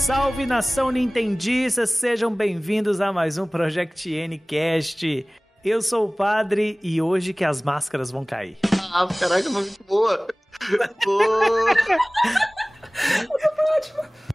Salve nação nintendista, sejam bem-vindos a mais um Project Ncast. Eu sou o padre e hoje que as máscaras vão cair. Ah, caraca, foi muito boa. Boa.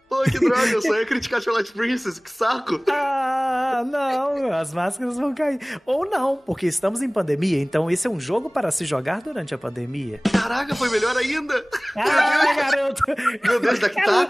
Pô, que droga, eu só ia criticar Twilight Princess, que saco. Ah, não, as máscaras vão cair. Ou não, porque estamos em pandemia, então esse é um jogo para se jogar durante a pandemia. Caraca, foi melhor ainda. Ah, garoto! Meu Deus, daqui tá.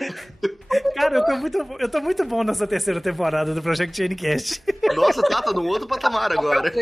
Cara, eu tô, muito, eu tô muito bom nessa terceira temporada do Project Ncast. Nossa, tá, tá num outro patamar agora.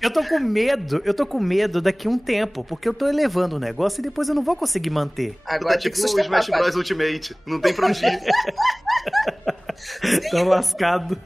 Eu tô com medo, eu tô com medo daqui um tempo, porque eu tô elevando o negócio e depois eu não vou conseguir manter. Agora tá tipo o Smash Bros Ultimate, não tem pra onde ir. Tô lascado.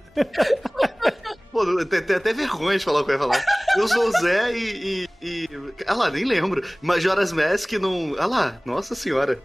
Pô, tem, tem, até vergonha de falar o que eu ia falar. Eu sou o Zé e. e, e... Ah lá, nem lembro. Majora's Mask não. Ah lá, nossa senhora.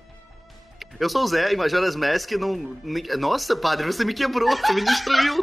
Eu sou o Zé e Majora's Mask não. Nossa, padre, você me quebrou, você me destruiu.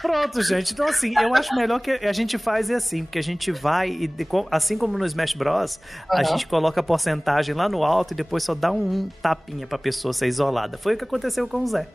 Pronto, gente. Então, assim, eu acho melhor que a gente faz é assim, porque a gente vai e, assim como no Smash Bros, uhum. a gente coloca a porcentagem lá no alto e depois só dá um tapinha pra pessoa ser isolada. Foi o que aconteceu com o Zé.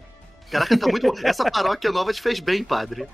Caraca, tá muito bom. Essa paróquia nova te fez bem, padre.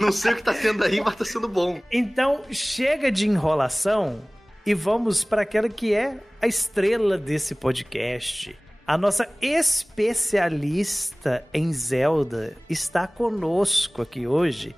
Não sei o que tá tendo aí, mas tá sendo bom. Então, chega de enrolação e vamos para aquela que é a estrela desse podcast. A nossa especialista em Zelda está conosco aqui hoje.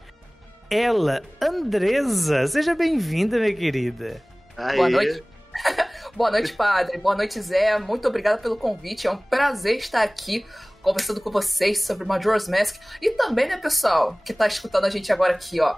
Ela, Andresa. Seja bem-vinda, minha querida. Aê. Boa noite. Boa noite, padre. Boa noite, Zé. Muito obrigada pelo convite. É um prazer estar aqui conversando com vocês sobre Majora's Mask. E também, né, pessoal, que tá escutando a gente agora aqui, ó.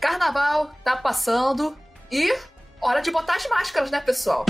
Carnaval tá passando e hora de botar as máscaras, né, pessoal?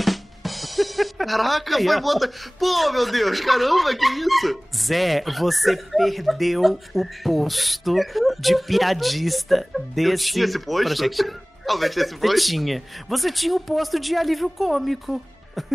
Caraca, foi botar. Pô, meu Deus, caramba, que isso? Zé, você perdeu o posto de piadista desse Eu tinha esse posto? projeto. Realmente esse posto? Você tinha. Você tinha o posto de alívio cômico.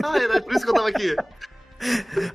Ah, era por isso que eu tava aqui.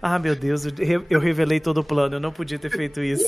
Ah, meu Deus, eu revelei todo o plano, eu não podia ter feito isso.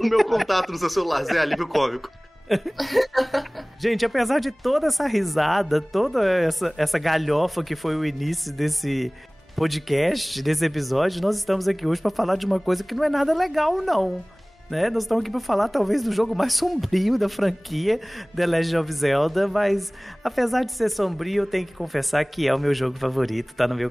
o meu contato no seu celular, Zé Alívio Cômico. Gente, apesar de toda essa risada, toda essa, essa galhofa que foi o início desse podcast, desse episódio, nós estamos aqui hoje para falar de uma coisa que não é nada legal, não. Né? Nós estamos aqui para falar talvez do jogo mais sombrio da franquia The Legend of Zelda, mas apesar de ser sombrio, eu tenho que confessar que é o meu jogo favorito, tá no meu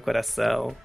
coração.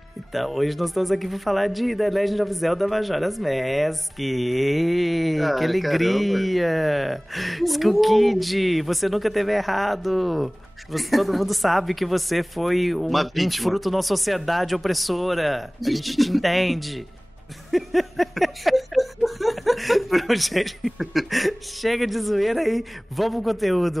Então, hoje nós estamos aqui para falar de The Legend of Zelda Majora's Mask. Ah, que alegria! Skull Kid, você nunca teve errado. Você, todo mundo sabe que você foi um, um fruto de uma sociedade opressora. A gente te entende. Chega de zoeira aí, vamos pro conteúdo,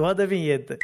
roda a vinheta.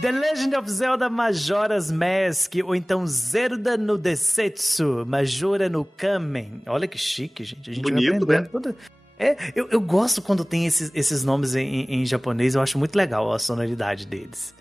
The Legend of Zelda Majora's Mask, ou então Zelda no Desetsu, Majora no Kamen. Olha que chique, gente. A gente Bonito, vai né? Toda... É, eu, eu gosto quando tem esses, esses nomes em, em, japonês, eu acho muito legal a sonoridade deles.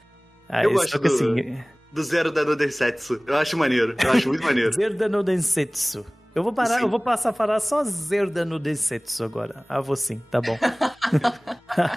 Ah, eu gosto do, assim... do Zelda no Desetsu. Eu acho maneiro, eu acho muito maneiro. Zelda no Densetsu. Eu vou parar, sim. eu vou passar a falar só Zelda no Densetsu agora. Ah, vou sim, tá bom.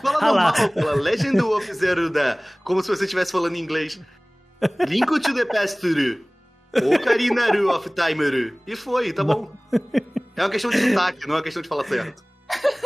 Fala normal, fala Legend of Zelda, como se você estivesse falando em inglês. Link to the Past Ocarinaru of Timeru. E foi, tá bom. É uma questão de sotaque, não é uma questão de falar certo.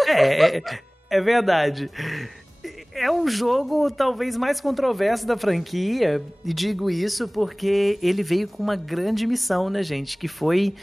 É, é, é verdade. É um jogo talvez mais controverso da franquia, e digo isso porque ele veio com uma grande missão, né, gente? Que foi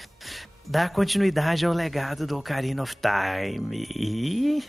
dar continuidade ao legado do Ocarina of Time. E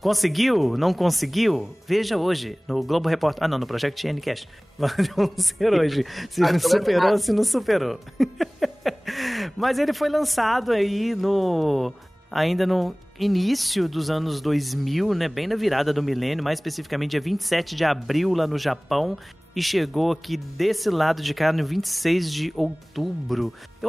Conseguiu? Não conseguiu? Veja hoje no Globo Repórter. Ah, não, no Project Ncast. Vamos ver hoje se ah, superou ou se não superou. Mas ele foi lançado aí no ainda no início dos anos 2000, né, bem na virada do milênio, mais especificamente dia 27 de abril lá no Japão, e chegou aqui desse lado de cá no 26 de outubro. Eu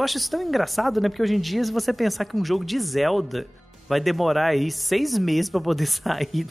acho isso tão engraçado, né? Porque hoje em dia, se você pensar que um jogo de Zelda vai demorar aí seis meses para poder sair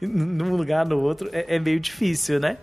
num lugar no outro, é, é meio difícil, né?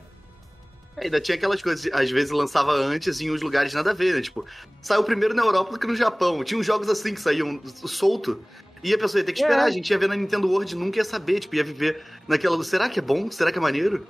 É, ainda tinha aquelas coisas, às vezes lançava antes em uns lugares nada a ver, né? Tipo, saiu primeiro na Europa do que no Japão. Tinha uns jogos assim que saíam solto. E a pessoa ia ter que esperar, é. a gente ia ver na Nintendo World, nunca ia saber, tipo, ia viver naquela. Será que é bom? Será que é maneiro?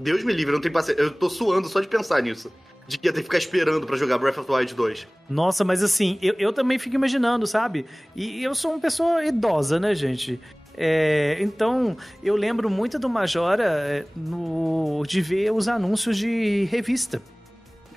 Deus me livre, eu não tenho paciência. Eu tô suando só de pensar nisso. De que ia ter que ficar esperando para jogar Breath of the Wild 2. Nossa, mas assim, eu, eu também fico imaginando, sabe? E eu sou uma pessoa idosa, né, gente? É, então, eu lembro muito do Majora é, no, de ver os anúncios de revista.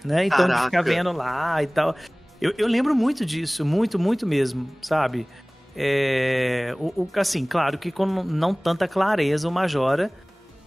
Né? Então, Caraca. de ficar vendo lá e tal. Eu, eu lembro muito disso, muito, muito mesmo, sabe? É, o, o, assim, claro que com não tanta clareza o Majora,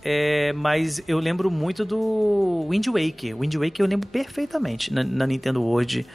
é, mas eu lembro muito do Wind Waker. Wind Waker eu lembro perfeitamente na, na Nintendo World.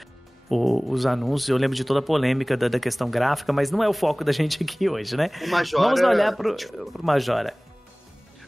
O, os anúncios, eu lembro de toda a polêmica da, da, questão gráfica, mas não é o foco da gente aqui hoje, né? Majora, Vamos olhar pro, pro Majora.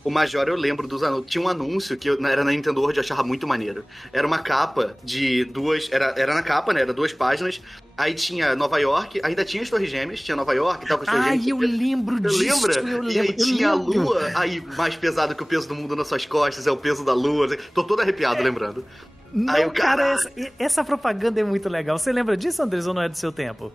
O Majora eu lembro dos anúncios. Tinha um anúncio que eu, era na Nintendo World, eu achava muito maneiro. Era uma capa de duas. Era, era na capa, né? Era duas páginas. Aí tinha Nova York, ainda tinha as Torres Gêmeas, tinha Nova York e tal, com as Torres Ai, eu lembro disso. lembra? Eu e aí tinha a Lua, aí mais pesado que o peso do mundo nas suas costas, é o peso da Lua. Tô todo arrepiado é. lembrando. Não, aí, cara, essa, essa, propaganda é muito legal. Você lembra disso, Andres, ou não é do seu tempo?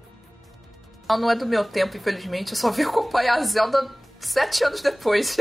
Não, não é do meu tempo, infelizmente. Eu só vi acompanhar a Zelda sete anos depois.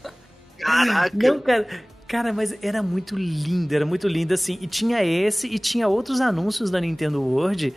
Caraca! Não, cara, cara, mas era muito lindo, era muito lindo, assim. E tinha esse e tinha outros anúncios da Nintendo World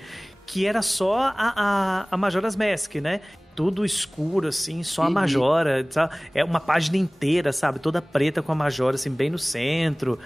que era só a, a, a Majora's Mask, né? Tudo escuro, assim, só a uhum. Majora, sabe? É uma página inteira, sabe? Toda preta com a Majora, assim, bem no centro.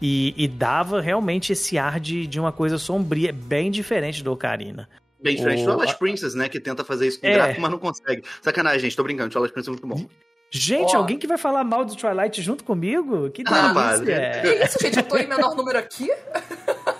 E, e dava realmente esse ar de, de uma coisa sombria, bem diferente do Ocarina. Bem diferente o... do Twilight Princess, né? Que tenta fazer isso com é. gráfico, mas não consegue. Sacanagem, gente, tô brincando. Twilight Princess é muito bom. Gente, oh. alguém que vai falar mal do Twilight junto comigo? Que ah, delícia! Ah, que isso, gente? Eu tô em menor número aqui?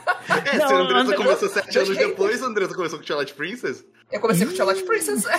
É, não, se a Andressa André... começou sete anos depois, a Andressa começou com Twilight Princess? Eu comecei com Twilight Princess.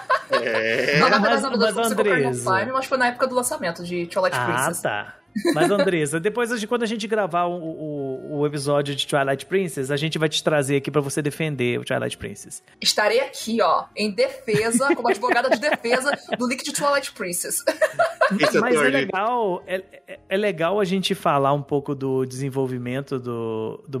É. Não, na verdade, mas, mas, mas, Andressa... Time, mas foi na época do lançamento de Twilight ah, Princess. Ah, tá. Mas, Andresa, depois de quando a gente gravar o, o, o, episódio de Twilight Princess, a gente vai te trazer aqui para você defender o Twilight Princess. Estarei aqui, ó, em defesa, como advogada de defesa do link de Twilight Princess. Mas é legal, é, é, legal a gente falar um pouco do desenvolvimento do, do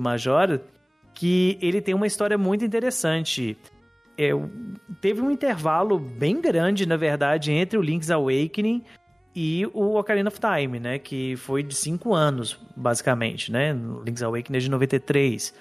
Major, que ele tem uma história muito interessante. É, teve um intervalo bem grande, na verdade, entre o Link's Awakening e o Ocarina of Time, né? Que foi de 5 anos, basicamente, né? Link's Awakening é de 93.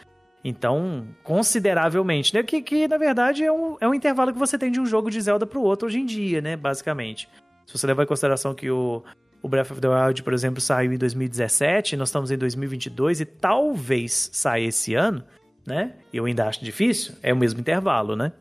Então, consideravelmente, né? Que, que na verdade é um, é um intervalo que você tem de um jogo de Zelda pro outro hoje em dia, né? Basicamente. Se você levar em consideração que o, o Breath of the Wild, por exemplo, saiu em 2017, nós estamos em 2022 e talvez saia esse ano, né? Eu ainda acho difícil, é o mesmo intervalo, né?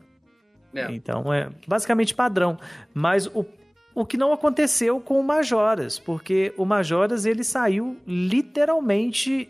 É. Então é basicamente padrão. Mas o o que não aconteceu com o Majoras, porque o Majoras ele saiu literalmente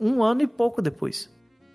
um ano e pouco depois.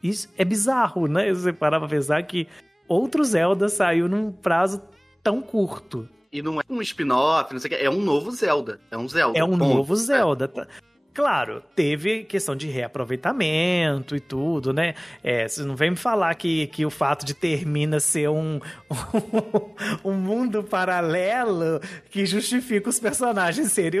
Isso é bizarro, né? Você parar pra pensar que outro Zelda saiu num prazo tão curto. E não é um spin-off, não sei o que, é um novo Zelda. É um Zelda. É um ponto. novo Zelda. É. Claro, teve questão de reaproveitamento e tudo, né? É, você não vem me falar que, que o fato de Termina ser um, um, um mundo paralelo que justifica os personagens serem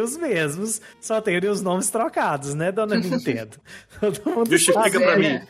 os mesmos, só terem os nomes trocados, né, dona Nintendo? Justifica pra mim.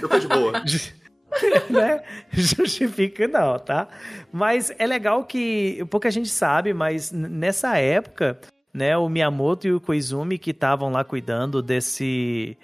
Eu tô de boa. né? Justifica não, tá? Mas é legal que pouca gente sabe, mas nessa época né, o Miyamoto e o Koizumi que estavam lá cuidando desse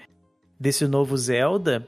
desse novo Zelda,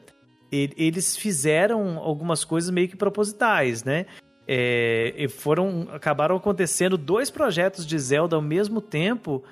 eles fizeram algumas coisas meio que propositais, né? É, foram acabaram acontecendo dois projetos de Zelda ao mesmo tempo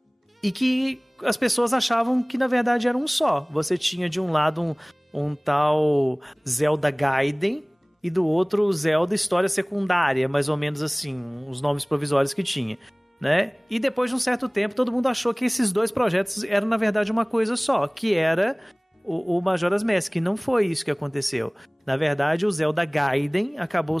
e que as pessoas achavam que na verdade era um só. Você tinha de um lado um, um tal Zelda Gaiden e do outro Zelda História Secundária, mais ou menos assim, os nomes provisórios que tinha né? E depois de um certo tempo, todo mundo achou que esses dois projetos eram, na verdade, uma coisa só, que era o, o Majora's Mask. Não foi isso que aconteceu. Na verdade, o Zelda Gaiden acabou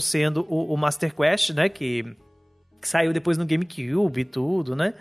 sendo o, o Master Quest, né? Que, que, saiu depois no GameCube e tudo, né?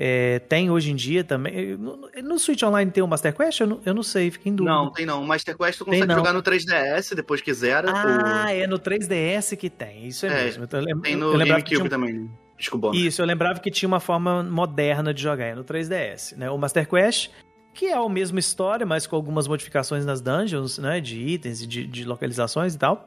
É, tem hoje em dia também. No, no, Switch Online tem o Master Quest? Eu não, eu não sei, fiquei em dúvida. Não, tem não. O Master Quest tu consegue tem, jogar no 3DS depois que zera. Ah, ou... é no 3DS que tem. Isso é, é mesmo. Eu, tem no GameCube um... também. Desculpa. Isso, eu lembrava que tinha uma forma moderna de jogar no 3DS. Né? O Master Quest que é a mesma história, mas com algumas modificações nas dungeons, né, de itens e de, de, localizações e tal.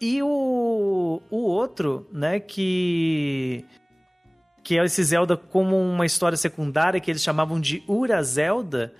E o, o outro, né, que que é esse Zelda como uma história secundária que eles chamavam de Ura Zelda,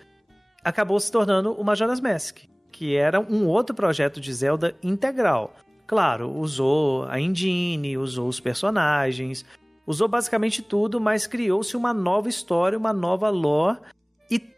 acabou se tornando o Majora's Mask, que era um outro projeto de Zelda integral. Claro, usou a engine, usou os personagens, usou basicamente tudo, mas criou-se uma nova história, uma nova lore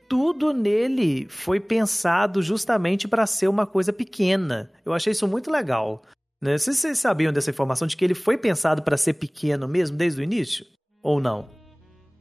tudo nele foi pensado justamente para ser uma coisa pequena. Eu achei isso muito legal. Né? Vocês sabiam dessa informação de que ele foi pensado para ser pequeno mesmo desde o início? Ou não?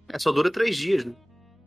É, só dura três dias, né?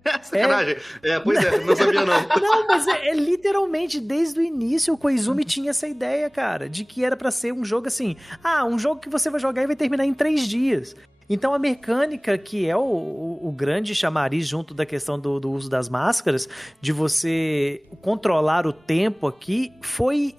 Sacanagem. É... é, pois é, não sabia não. não, mas é, é, literalmente desde o início o Koizumi tinha essa ideia, cara, de que era para ser um jogo assim. Ah, um jogo que você vai jogar e vai terminar em três dias. Então a mecânica, que é o, o, o grande chamariz junto da questão do, do, uso das máscaras, de você controlar o tempo aqui, foi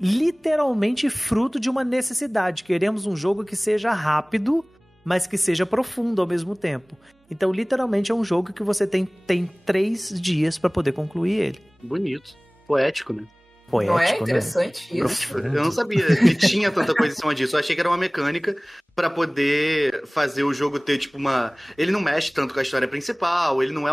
literalmente fruto de uma necessidade. Queremos um jogo que seja rápido, mas que seja profundo ao mesmo tempo. Então, literalmente, é um jogo que você tem, tem três dias para poder concluir ele. Bonito. Poético, né? Poético, não é né? interessante né? isso? Eu não sabia que tinha tanta coisa em cima disso. Eu achei que era uma mecânica para poder fazer o jogo ter, tipo, uma. Ele não mexe tanto com a história principal, ele não é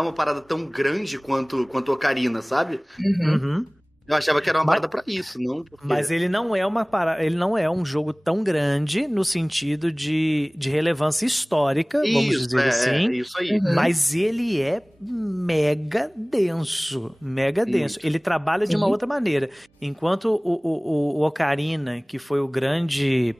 uma parada tão grande quanto, quanto Ocarina, sabe? Uhum. uhum. Eu achava que era uma mas, parada para isso, não porque... Mas ele não é uma para... ele não é um jogo tão grande no sentido de, de relevância histórica, isso, vamos dizer é, assim. É, isso aí. Uhum. Mas ele é mega denso, mega denso. Isso. Ele trabalha de uma outra maneira. Enquanto o, o, o Ocarina, que foi o grande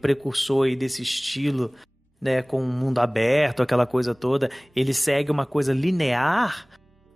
precursor desse estilo, né, com o mundo aberto, aquela coisa toda, ele segue uma coisa linear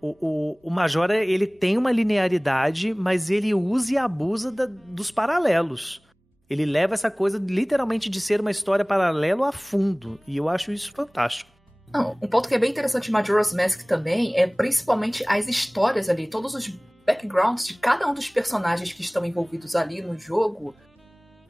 o, o, o Majora ele tem uma linearidade, mas ele usa e abusa da, dos paralelos. Ele leva essa coisa literalmente de ser uma história paralelo a fundo. E eu acho isso fantástico. Não, um ponto que é bem interessante em Majora's Mask também é principalmente as histórias ali, todos os backgrounds de cada um dos personagens que estão envolvidos ali no jogo.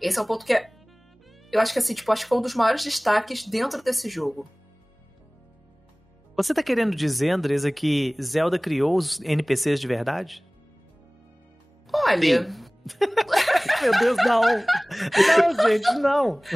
Esse é um ponto que é. Eu acho que assim, tipo, acho que foi um dos maiores destaques dentro desse jogo. Você tá querendo dizer, Andresa, que Zelda criou os NPCs de verdade? Olha. Meu Deus, não. Não, gente, não.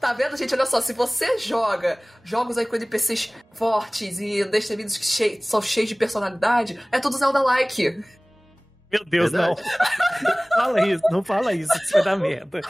Tá vendo, gente? Olha só, se você joga jogos aí com NPCs fortes e destemidos que che são cheios de personalidade, é tudo Zelda-like. Meu Deus, Verdade. não. fala isso, não fala isso, isso vai dar merda.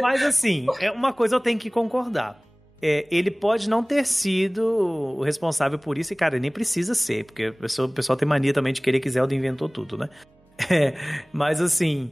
Mas assim, é uma coisa eu tenho que concordar é, ele pode não ter sido o responsável por isso, e, cara, nem precisa ser, porque o pessoal, o pessoal tem mania também de querer que Zelda inventou tudo, né? É, mas, assim,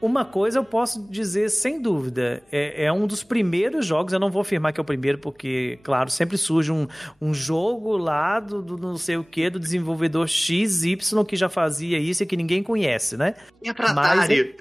uma coisa eu posso dizer sem dúvida, é, é, um dos primeiros jogos, eu não vou afirmar que é o primeiro, porque, claro, sempre surge um, um jogo lá do, do não sei o que, do desenvolvedor XY que já fazia isso e que ninguém conhece, né? É pra Mas, Atari.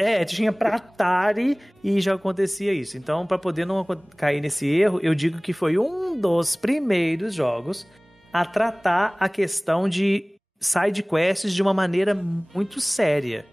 É, tinha pra Atari e já acontecia isso. Então, para poder não cair nesse erro, eu digo que foi um dos primeiros jogos a tratar a questão de side quests de uma maneira muito séria,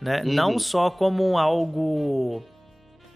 né? Uhum. Não só como algo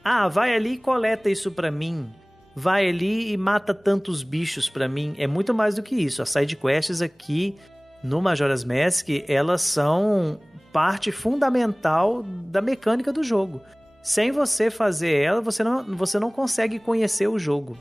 ah, vai ali e coleta isso para mim. Vai ali e mata tantos bichos para mim. É muito mais do que isso. As side quests aqui no Majora's Mask, elas são parte fundamental da mecânica do jogo. Sem você fazer ela, você não, você não consegue conhecer o jogo.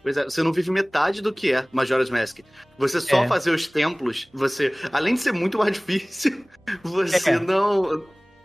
Pois é, você não vive metade do que é Majora's Mask. Você só é. fazer os templos, você, além de ser muito mais difícil, você é. não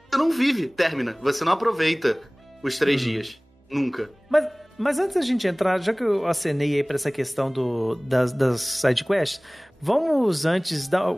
você não vive, termina. Você não aproveita os três uhum. dias. Nunca. Mas, mas antes da gente entrar, já que eu acenei aí pra essa questão do, das, das sidequests, Vamos antes dar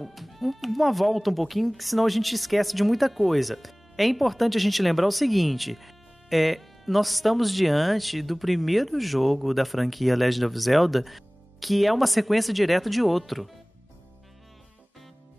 uma volta um pouquinho, senão a gente esquece de muita coisa. É importante a gente lembrar o seguinte: é, nós estamos diante do primeiro jogo da franquia Legend of Zelda que é uma sequência direta de outro.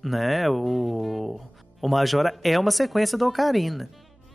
né? O, o Majora é uma sequência da Ocarina.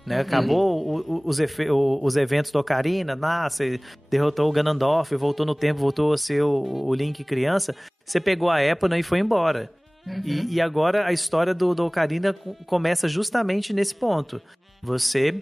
Né? Uhum. Acabou o, o, os, o, os, eventos do Ocarina, nasce, derrotou o Ganondorf, voltou no tempo, voltou a ser o, Link criança. Você pegou a Epona e foi embora. Uhum. E, e, agora a história do, do Ocarina começa justamente nesse ponto. Você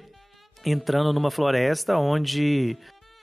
entrando numa floresta onde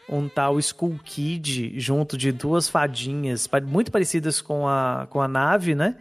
um tal Skull Kid, junto de duas fadinhas muito parecidas com a, com a nave, né?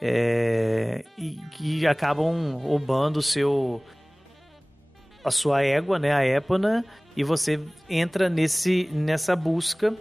É, e que acabam roubando o seu a sua égua, né, a Épona, e você entra nesse nessa busca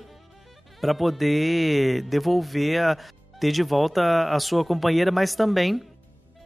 para poder devolver a ter de volta a sua companheira, mas também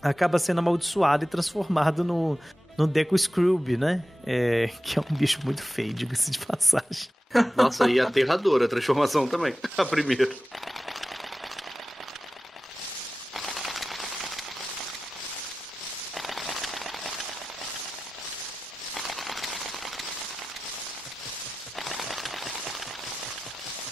acaba sendo amaldiçoado e transformado no no Deco Scroob, né? É, que é um bicho muito feio, diga-se de passagem. Nossa, e aterradora a transformação também, a primeira.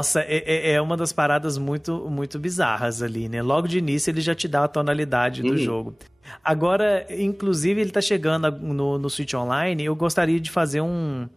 Nossa, é, é, é uma das paradas muito, muito bizarras ali, né? Logo de início ele já te dá a tonalidade do uhum. jogo. Agora, inclusive, ele tá chegando no, no Switch Online. Eu gostaria de fazer um.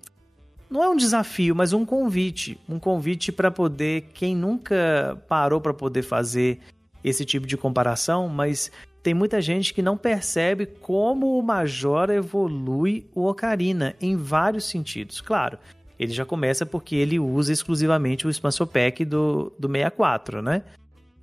Não é um desafio, mas um convite. Um convite para poder. Quem nunca parou para poder fazer esse tipo de comparação, mas tem muita gente que não percebe como o Major evolui o Ocarina em vários sentidos. Claro, ele já começa porque ele usa exclusivamente o expansion pack do, do 64, né?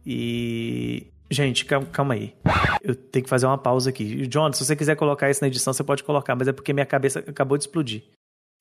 E. Gente, calma, calma aí. Eu tenho que fazer uma pausa aqui. John, se você quiser colocar isso na edição, você pode colocar, mas é porque minha cabeça acabou de explodir.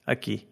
Aqui.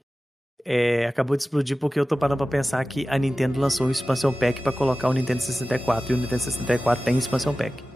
É, acabou de explodir porque eu tô parando pra pensar que a Nintendo lançou um expansion pack para colocar o Nintendo 64 e o Nintendo 64 tem expansion pack.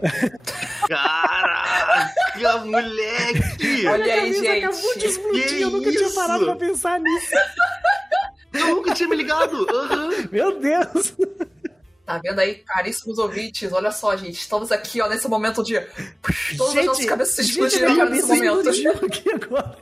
Caraca, moleque! Olha aí, gente. Acabou de explodir, que eu nunca isso? tinha parado pra pensar nisso. Eu nunca tinha me ligado. Uhum. Meu Deus. Tá vendo aí, caríssimos ouvintes? Olha só, gente. Estamos aqui, ó, nesse momento de. Todas gente, as nossas cabeças explodiram nesse momento. Aqui agora.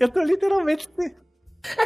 Eu tô literalmente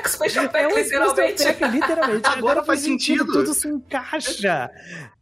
Expansion Pack, é um literalmente. Pack, literalmente. Agora, agora faz sentido. sentido. Tudo se encaixa.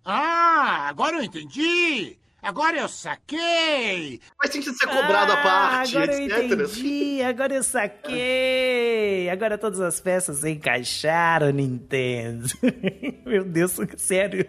Ah, agora eu entendi. Agora eu saquei! Faz sentido ser cobrado ah, a parte, agora etc. Eu entendi, agora eu saquei! Agora todas as peças se encaixaram, Nintendo. Meu Deus, sério.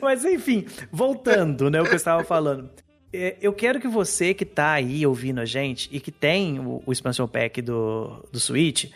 Mas enfim, voltando, né, o que eu estava falando. É, eu quero que você que tá aí ouvindo a gente e que tem o, o expansion pack do, do Switch,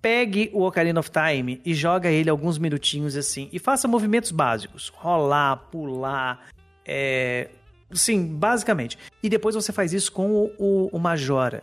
pegue o Ocarina of Time e joga ele alguns minutinhos assim e faça movimentos básicos, rolar, pular, é, sim, basicamente. E depois você faz isso com o, o, o Majora.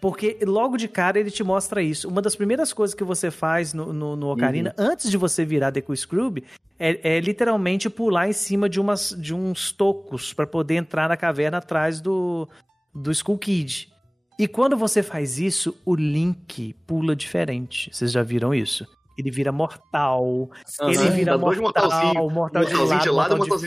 Porque logo de cara ele te mostra isso. Uma das primeiras coisas que você faz no, no, no Ocarina, uhum. antes de você virar Deku Scroob, é, é, literalmente pular em cima de, umas, de uns tocos para poder entrar na caverna atrás do, do Skull Kid. E quando você faz isso, o Link pula diferente. Vocês já viram isso? Ele vira mortal, uhum. ele vira mortal, mortal de lado, de lado mortal de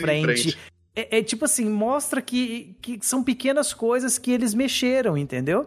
frente. De frente. É, é, tipo assim, mostra que, que são pequenas coisas que eles mexeram, entendeu?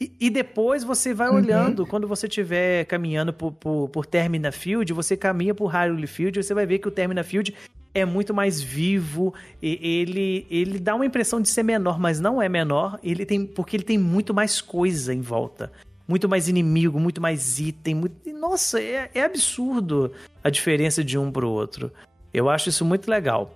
E, e, depois você vai uhum. olhando, quando você estiver caminhando por, por, por, Termina Field, você caminha por Hyrule Field, você vai ver que o Termina Field é muito mais vivo, ele, ele dá uma impressão de ser menor, mas não é menor, ele tem porque ele tem muito mais coisa em volta. Muito mais inimigo, muito mais item. Muito... Nossa, é, é absurdo a diferença de um pro outro. Eu acho isso muito legal.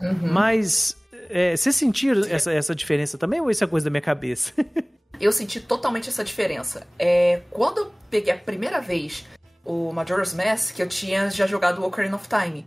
Uhum. Mas, é, vocês sentiram essa, essa diferença também ou isso é coisa da minha cabeça? eu senti totalmente essa diferença. É, quando eu peguei a primeira vez o Majora's Mask, eu tinha já jogado o Ocarina of Time.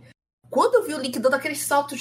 Quando eu vi o Link dando aqueles saltos,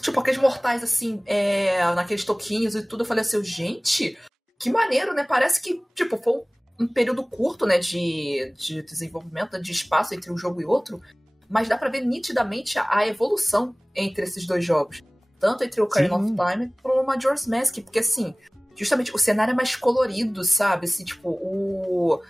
tipo, aqueles mortais, assim, é, naqueles toquinhos e tudo, eu falei assim, gente, que maneiro, né? Parece que, tipo, foi um período curto, né, de, de desenvolvimento, de espaço entre um jogo e outro, mas dá para ver nitidamente a, a, evolução entre esses dois jogos. Tanto entre o Ocarina Sim. of Time e o Majora's Mask, porque, assim, justamente o cenário é mais colorido, sabe? Assim, tipo, o.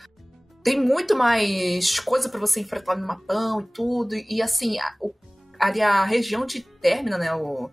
Tem muito mais coisa para você enfrentar no mapão e tudo. E assim, a, o, ali a região de Termina, né? O.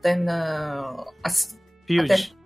Termina. A, Field.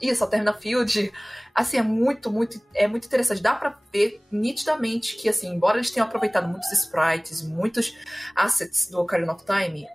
Isso, Alterna Field. Assim, é muito, muito, é muito interessante. Dá pra ver nitidamente que, assim, embora eles tenham aproveitado muitos sprites, muitos assets do Ocarina of Time,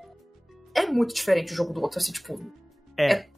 é muito diferente o jogo do outro, assim, tipo. É. é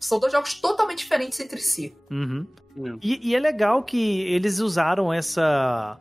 são dois jogos totalmente diferentes entre si. Uhum. E, e, é legal que eles usaram essa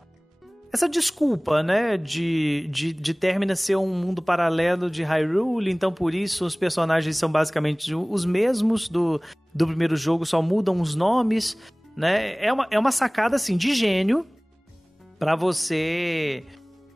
essa desculpa, né, de, de, de Termina ser um mundo paralelo de Hyrule, então por isso os personagens são basicamente os mesmos do, do primeiro jogo, só mudam os nomes, né? É uma, é uma sacada, assim, de gênio para você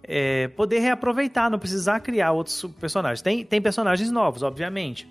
é, poder reaproveitar, não precisar criar outros personagens. Tem, tem personagens novos, obviamente.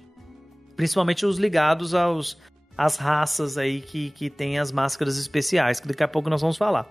Principalmente os ligados aos as raças aí que, que tem as máscaras especiais, que daqui a pouco nós vamos falar.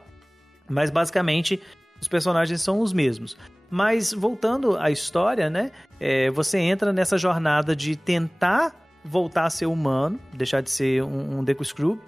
Mas basicamente os personagens são os mesmos. Mas voltando à história, né? É, você entra nessa jornada de tentar voltar a ser humano, deixar de ser um, um Deku Scrub,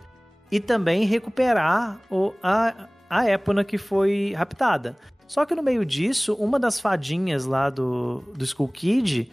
e também recuperar o, a, a Epona que foi raptada. Só que no meio disso, uma das fadinhas lá do, do Skull Kid,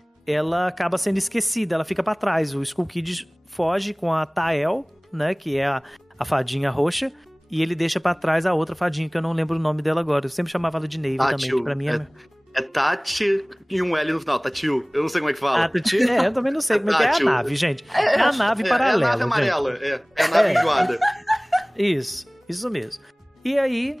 ela acaba sendo esquecida, ela fica para trás. O Skull Kid foge com a Tael, né, que é a, a fadinha roxa, e ele deixa para trás a outra fadinha, que eu não lembro o nome dela agora. Eu sempre chamava ela de Navy também, que pra mim é... É Tati e um L no final, Tatil. Eu não sei como é que fala. Ah, Tati, é, eu também não sei é como é que é a nave, gente. É, a nave é, paralela. É a nave amarela, é, é a nave enjoada. Isso, isso mesmo. E aí,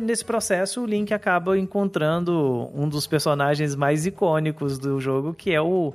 nesse processo, o Link acaba encontrando um dos personagens mais icônicos do jogo, que é o,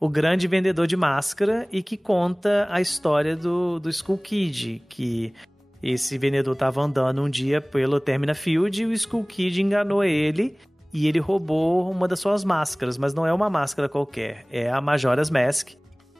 o grande vendedor de máscara e que conta a história do, do Skull Kid, que esse vendedor estava andando um dia pelo Termina Field e o Skull Kid enganou ele e ele roubou uma das suas máscaras, mas não é uma máscara qualquer, é a Majora's Mask,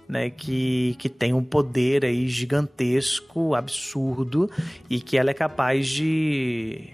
né, que, que tem um poder aí gigantesco, absurdo, e que ela é capaz de,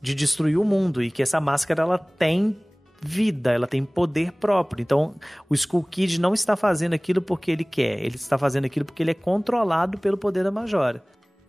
de destruir o mundo, e que essa máscara ela tem vida, ela tem poder próprio. Então, o Skull Kid não está fazendo aquilo porque ele quer, ele está fazendo aquilo porque ele é controlado pelo poder da Majora,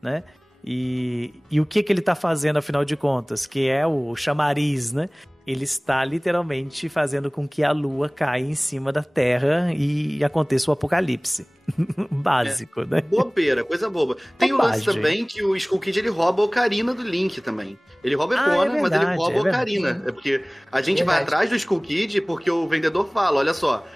né? E, e o que, que ele está fazendo, afinal de contas? Que é o chamariz, né? Ele está literalmente fazendo com que a lua caia em cima da Terra e aconteça o apocalipse. Básico, é. né? Bobeira, coisa boba. Tem o lance também que o Skull Kid ele rouba a Ocarina do Link também. Ele rouba a Epona, ah, é mas ele rouba é a Ocarina. É porque a gente vai atrás do Skull Kid porque o vendedor fala: olha só,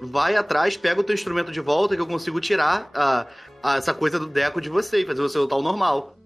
vai atrás, pega o teu instrumento de volta que eu consigo tirar a, a essa coisa do Deco de você e fazer você voltar ao normal.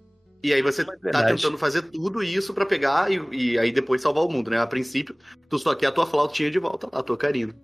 E aí você é tá tentando fazer tudo isso para pegar e, e, aí depois salvar o mundo, né? A princípio, tu só quer a tua flautinha de volta lá, a tua carina.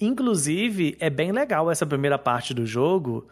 Inclusive, é bem legal essa primeira parte do jogo,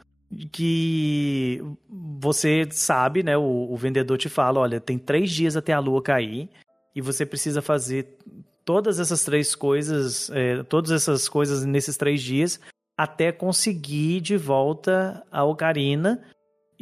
que você sabe, né? O, o vendedor te fala, olha, tem três dias até a lua cair e você precisa fazer todas essas três coisas, é, todas essas coisas nesses três dias até conseguir de volta a Ocarina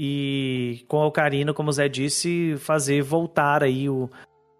e com a Ocarina, como o Zé disse, fazer voltar aí o,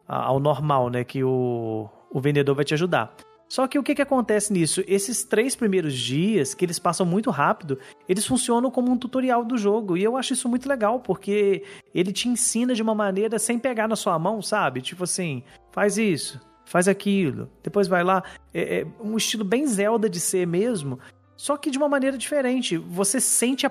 ao normal, né? Que o, o vendedor vai te ajudar. Só que o que, que acontece nisso? Esses três primeiros dias, que eles passam muito rápido, eles funcionam como um tutorial do jogo. E eu acho isso muito legal, porque ele te ensina de uma maneira sem pegar na sua mão, sabe? Tipo assim, faz isso, faz aquilo, depois vai lá. É, é um estilo bem Zelda de ser mesmo. Só que de uma maneira diferente. Você sente a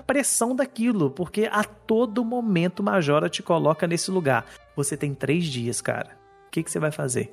pressão daquilo, porque a todo momento Majora te coloca nesse lugar. Você tem três dias, cara. O que, que você vai fazer?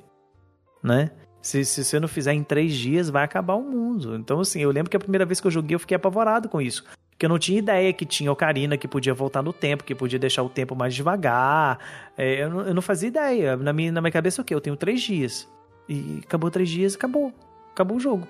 Né? Se, se você não fizer em três dias, vai acabar o mundo. Então, assim, eu lembro que a primeira vez que eu joguei, eu fiquei apavorado com isso. Porque eu não tinha ideia que tinha Ocarina, que podia voltar no tempo, que podia deixar o tempo mais devagar. É, eu, não, eu, não, fazia ideia. Na minha, na minha cabeça, o quê? Eu tenho três dias. E acabou três dias, acabou. Acabou o jogo.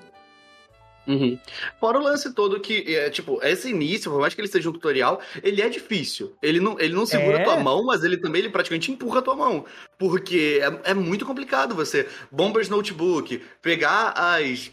Uhum. Fora o lance todo que, é, tipo, esse início, por mais que ele seja um tutorial, ele é difícil. Ele não, ele não segura é. tua mão, mas ele também ele praticamente empurra a tua mão. Porque é, é muito complicado você, Bombers Notebook, pegar as,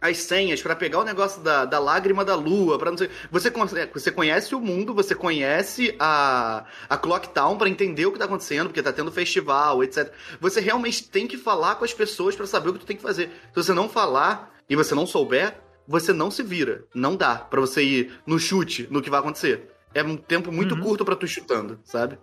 as senhas para pegar o negócio da, da lágrima da lua, para não sei. Você, você conhece o mundo, você conhece a, a Clock Town para entender o que tá acontecendo, porque tá tendo festival, etc. Você realmente tem que falar com as pessoas para saber o que tu tem que fazer. Se você não falar e você não souber, você não se vira. Não dá para você ir no chute no que vai acontecer. É um tempo muito uhum. curto para tu chutando, sabe?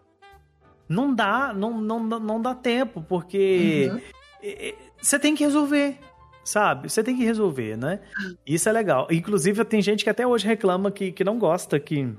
Não dá, não, não, não dá tempo, porque uhum. você tem que resolver, sabe? Você tem que resolver, né? Isso é legal. Inclusive, tem gente que até hoje reclama que, que não gosta que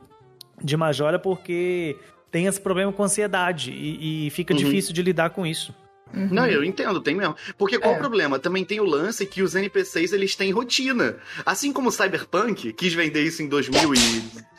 de Majora porque tem esse problema com ansiedade e, e fica uhum. difícil de lidar com isso. Uhum. Não, eu entendo, tem mesmo. Porque qual é. o problema? Também tem o lance que os NPCs eles têm rotina. Assim como o Cyberpunk quis vender isso em 2000 e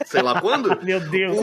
sei lá quando. Meu Deus,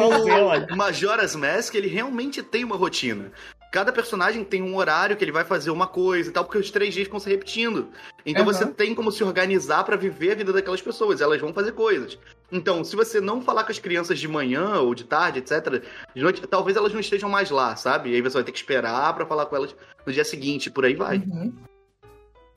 o Majora's Mask ele realmente tem uma rotina. Cada personagem tem um horário que ele vai fazer uma coisa e tal, porque os três dias ficam se repetindo. Então uhum. você tem como se organizar para viver a vida daquelas pessoas. Elas vão fazer coisas. Então, se você não falar com as crianças de manhã ou de tarde, etc., de noite, talvez elas não estejam mais lá, sabe? E aí você vai ter que esperar para falar com elas no dia seguinte, por aí vai. Uhum.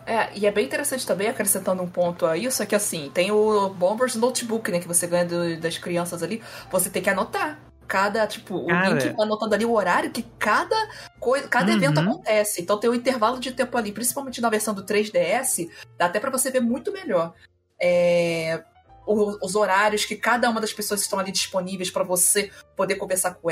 É, e é bem interessante também, acrescentando um ponto a isso, é que assim, tem o Bombers Notebook, né, que você ganha do, das crianças ali, você tem que anotar cada, tipo, o Cara. link anotando ali o horário que cada coisa, cada uhum. evento acontece. Então tem um intervalo de tempo ali, principalmente na versão do 3DS, dá até para você ver muito melhor. É, os horários que cada uma das pessoas estão ali disponíveis para você poder conversar com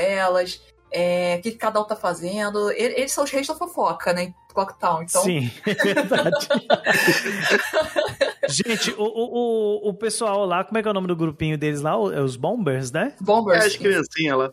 elas, é, o que cada um tá fazendo. Eles são os reis da fofoca, né? Clocktown, então. Sim, é verdade. Gente, o, o, o pessoal lá, como é que é o nome do grupinho deles lá? É os Bombers, né? Bombers. É, as criancinhas lá.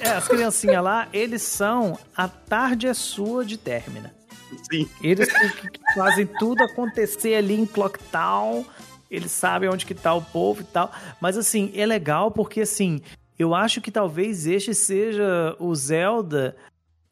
É, as criancinhas lá, eles são a tarde é sua de términa. Sim. Eles fazem tudo acontecer ali em Clocktown. Eles sabem onde que tá o povo e tal. Mas assim, é legal porque assim, eu acho que talvez este seja o Zelda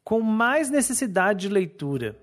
com mais necessidade de leitura.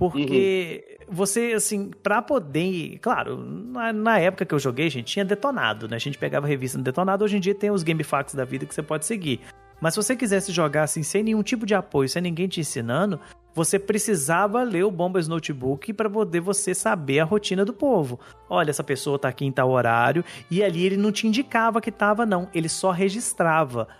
Porque uhum. você, assim, pra poder. Claro, na, na, época que eu joguei, gente, tinha detonado, né? A gente pegava revista no detonado. Hoje em dia tem os GameFAQs da vida que você pode seguir. Mas se você quisesse jogar assim, sem nenhum tipo de apoio, sem ninguém te ensinando, você precisava ler o Bombas Notebook para poder você saber a rotina do povo. Olha, essa pessoa tá aqui em tal horário, e ali ele não te indicava que tava, não. Ele só registrava.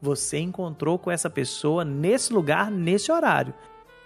Você encontrou com essa pessoa nesse lugar, nesse horário.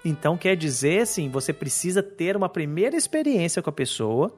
Então quer dizer, assim, você precisa ter uma primeira experiência com a pessoa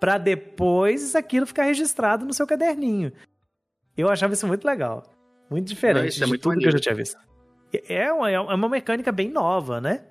para depois aquilo ficar registrado no seu caderninho. Eu achava isso muito legal. Muito diferente Não, é muito de tudo maneiro. que eu já tinha visto. É uma, é uma mecânica bem nova, né?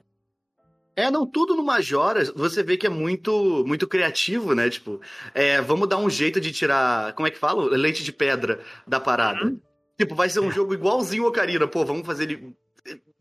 É, não, tudo no Majoras você vê que é muito muito criativo, né? Tipo, é, vamos dar um jeito de tirar, como é que fala? Leite de pedra da parada. Uhum. Tipo, vai ser um jogo igualzinho o Ocarina. Pô, vamos fazer ele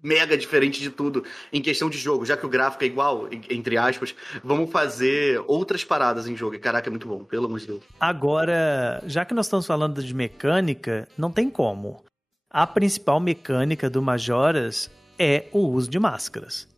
mega diferente de tudo em questão de jogo, já que o gráfico é igual, entre aspas, vamos fazer outras paradas em jogo. E caraca, é muito bom, pelo amor de Deus. Agora, já que nós estamos falando de mecânica, não tem como. A principal mecânica do Majoras é o uso de máscaras.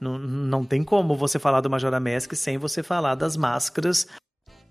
Não, não tem como você falar do Majora Mask sem você falar das máscaras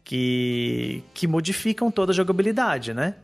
que, que modificam toda a jogabilidade, né?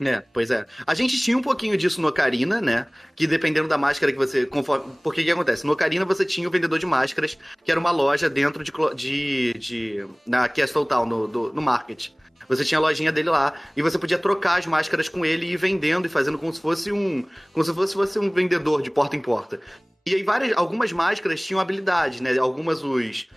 É, pois é. A gente tinha um pouquinho disso no Ocarina, né? Que dependendo da máscara que você. Conforme, porque que acontece? No Ocarina você tinha o vendedor de máscaras, que era uma loja dentro de. de, de na Castle Town, no, do, no market. Você tinha a lojinha dele lá e você podia trocar as máscaras com ele e ir vendendo e fazendo como se fosse um. Como se fosse, fosse um vendedor de porta em porta. E aí várias, algumas máscaras tinham habilidades, né? Algumas os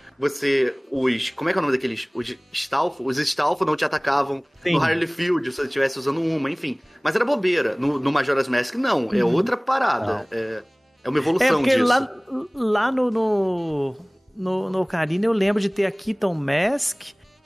você os como é que é o nome daqueles os Stalfo, os Stalfo não te atacavam Sim. no Harley Field se você estivesse usando uma, enfim. Mas era bobeira. No, no Majora's Mask não, é uhum. outra parada. É, é uma evolução é porque disso. Lá, lá no, no no, no Ocarina eu lembro de ter a Keaton Mask,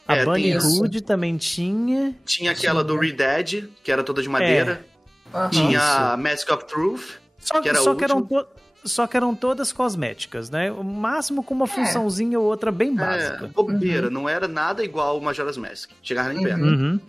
a é, Bunny Hood também tinha. Tinha aquela do Red que era toda de madeira. É. Uhum. Tinha a Mask of Truth, só, que era só que eram to só que eram todas cosméticas, né? O máximo com uma é. funçãozinha ou outra bem é, básica. É, bobeira, uhum. não era nada igual o Majora's Mask. Chegava nem perto. Uhum.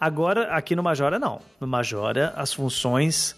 Agora, aqui no Majora, não. No Majora, as funções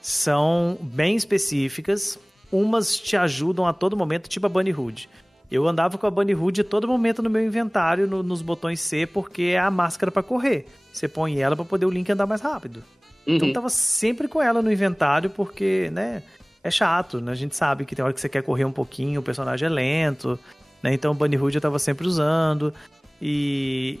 são bem específicas. Umas te ajudam a todo momento, tipo a Bunny Hood. Eu andava com a Bunny Hood a todo momento no meu inventário, no, nos botões C, porque é a máscara para correr. Você põe ela para poder o Link andar mais rápido. Então, uhum. Então tava sempre com ela no inventário, porque, né? É chato, né? A gente sabe que tem hora que você quer correr um pouquinho, o personagem é lento, né? Então o Bunny Hood eu tava sempre usando. E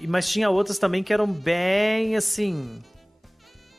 mas tinha outras também que eram bem assim,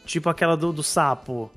tipo aquela do, do sapo,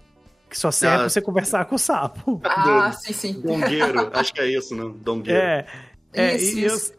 que só serve ah, pra você conversar com o sapo. Ah, sim, sim. Dongueiro, acho que é isso, não? Dongueiro. É. é isso, e, isso.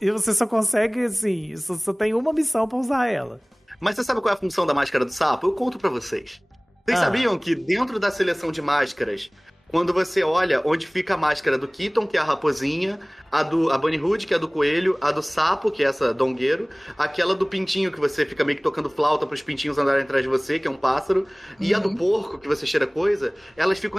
Eu, e você só consegue assim, só, só tem uma missão para usar ela. Mas você sabe qual é a função da máscara do sapo? Eu conto para vocês. Vocês ah. sabiam que dentro da seleção de máscaras quando você olha onde fica a máscara do Keaton, que é a raposinha, a do a Bunny Hood, que é a do coelho, a do sapo, que é essa dongueiro, aquela do pintinho, que você fica meio que tocando flauta pros pintinhos andarem atrás de você, que é um pássaro, e a do porco, que você cheira coisa, elas ficam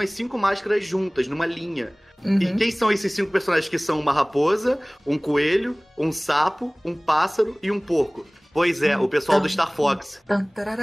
as cinco máscaras juntas, numa linha. Uhum. E quem são esses cinco personagens que são uma raposa, um coelho, um sapo, um pássaro e um porco? Pois é, o pessoal do Star Fox.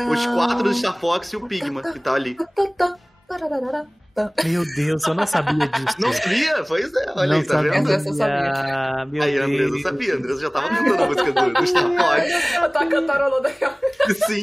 Os quatro do Star Fox e o Pigma, que tá ali. Tan, tararara. Meu Deus, eu não sabia disso. Não sabia? Pois é, olha não aí, tá vendo? Essa eu sabia. Meu Aí a Andresa Deus. sabia, a Andresa já tava cantando a música do, Star Fox. Eu tava cantarolando aqui, ó. Sim.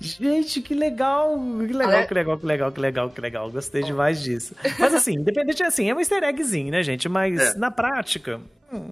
Gente, que legal, que legal, é? que legal, que legal, que legal, que legal. Gostei demais disso. Mas assim, independente assim, é um easter eggzinho, né, gente? Mas É. na prática.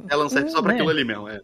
Ela não serve só pra Né? aquilo ali mesmo. É.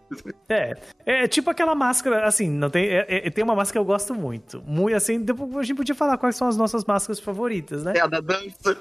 É, é tipo aquela máscara, assim, não tem, é- é- tem uma máscara que eu gosto muito. Muito assim, depois a gente podia falar quais são as nossas máscaras favoritas, né? É a da dança.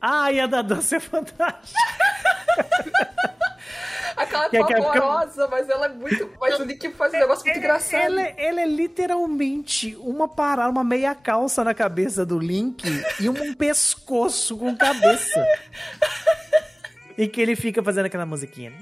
Ah, e a da dança é fantástica. Aquela Que- que- pavorosa, mas ela é muito. Mas o Nick faz um negócio muito engraçado. Ela, é- ela é literalmente uma parada, uma meia calça na cabeça do Link e um pescoço com cabeça. e que ele fica fazendo aquela musiquinha.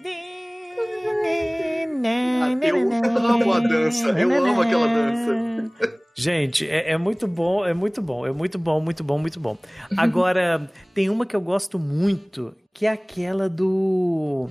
Eu amo a dança, eu amo aquela dança. Gente, é, é muito bom, é muito bom, é muito bom, muito bom, muito bom. Agora, tem uma que eu gosto muito, que é aquela do.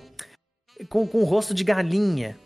Com, com o rosto de galinha.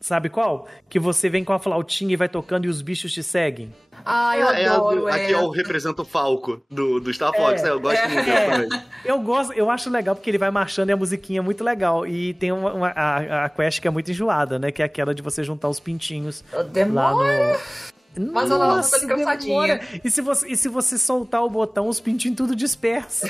Sabe qual? Que você vem com a flautinha e vai tocando e os bichos te seguem. Ai, eu É do- adoro aqui é ela. o representa o Falco do, do Star Fox, É, né? Eu gosto muito dela também. Eu gosto, eu acho legal porque ele vai marchando e a musiquinha é muito legal. E tem uma, uma- a, a quest que é muito enjoada, né? Que é aquela de você juntar os pintinhos Eu lá no. Mas ela Nossa, tá demora. E se, você, e se você soltar o botão, os pintinhos tudo dispersa.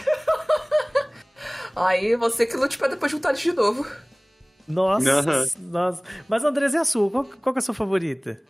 Aí você que lute pra depois juntar eles de novo. Nossa, nossa. Mas, Andrés, e a sua? Qual, qual que é a sua favorita?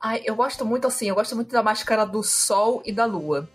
Ai, eu gosto muito assim, eu gosto muito da máscara do sol e da lua.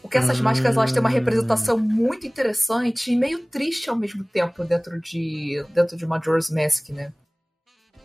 Porque essas máscaras elas têm uma representação muito interessante e meio triste ao mesmo tempo dentro de dentro de Majora's Mask, né?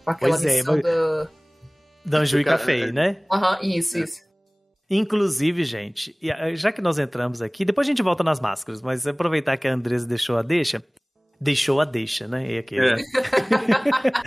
Com aquela Pois é, missão mas- da. Danjo e Café, é. né? Aham, isso, isso. Inclusive, gente, e, ah, já que nós entramos aqui, depois a gente volta nas máscaras, mas aproveitar que a Andresa deixou a deixa. Deixou a deixa, né? E aqui, É.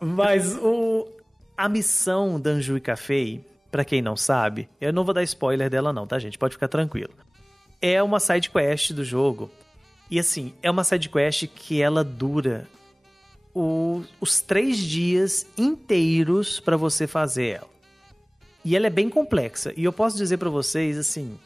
Mas o, a missão da Anju e Café, pra quem não sabe, eu não vou dar spoiler dela não, tá, gente? Pode ficar tranquilo. É uma side quest do jogo. E assim, é uma side quest que ela dura o- os três dias inteiros pra você fazer ela. E ela é bem complexa. E eu posso dizer pra vocês, assim,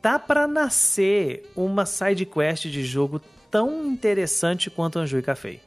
tá pra nascer uma side quest de jogo tão interessante quanto Anju e Café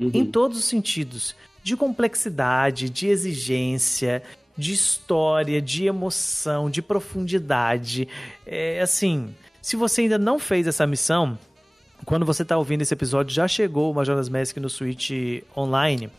em todos os sentidos. De complexidade, de exigência, de história, de emoção, de profundidade. É assim, se você ainda não fez essa missão, quando você tá ouvindo esse episódio, já chegou o Majora's Mask no Switch Online.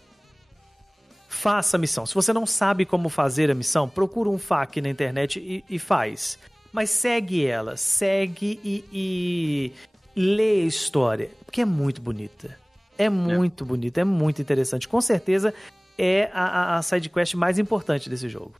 Faça a missão. Se você não sabe como fazer a missão, procura um FAQ na internet e, e faz. Mas segue ela, segue e, e lê a história, porque é muito bonita. É muito bonita, é muito interessante. Com certeza é a, a, a sidequest mais importante desse jogo.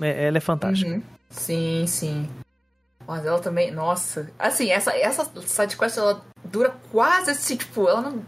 É- ela é fantástica. Uhum. Sim, sim. Mas ela também, nossa. Assim, essa, essa sidequest ela dura quase assim, tipo, ela não,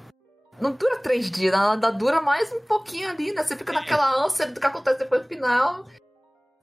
não dura três dias, ela dura mais um pouquinho ali, né? Você fica naquela ânsia do que acontece depois no final.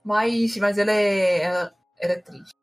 Mas, mas ela é. Ela, ela é triste.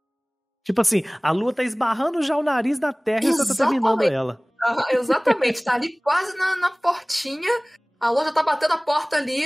Tipo assim, a lua tá esbarrando já o nariz da terra e você tá terminando ela. Aham, exatamente, tá ali quase na, na portinha. A Lua já tá batendo a porta ali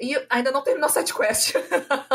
e ainda não terminou a sidequest.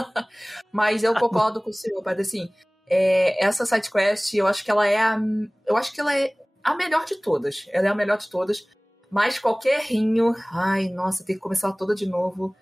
Mas eu concordo com o senhor, Padre, assim, é, essa sidequest, eu acho que ela é a. Eu acho que ela é a melhor de todas. Ela é a melhor de todas. Mas qualquer rinho, ai, nossa, tem que começar toda de novo.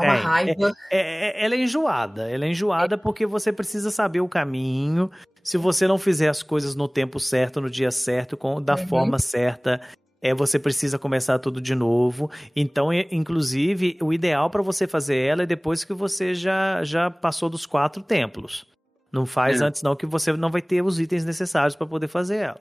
Dá uma É, raiva. É, é- ela é enjoada. Ela é enjoada porque você precisa saber o caminho. Se você não fizer as coisas no tempo certo, no dia certo, com, da Uhum. forma certa, é você precisa começar tudo de novo. Então, é- inclusive, o ideal para você fazer ela é depois que você já, já passou dos quatro templos. Não faz É. antes não que você não vai ter os itens necessários para poder fazer ela.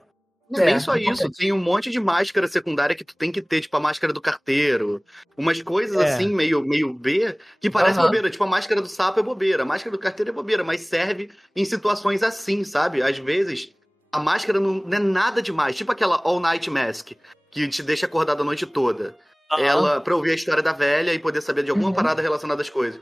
Não é nem só isso, tem um monte de máscara secundária que tu tem que ter, tipo a máscara do carteiro, umas coisas É. assim, meio, meio B, que parece Aham. bobeira. Tipo, a máscara do sapo é bobeira, a máscara do carteiro é bobeira, mas serve em situações assim, sabe? Às vezes, a máscara não, não é nada demais. Tipo aquela All Night Mask, que te deixa acordado a noite toda. Ela, pra ouvir a história da velha e poder saber de alguma Uhum. parada relacionada às coisas.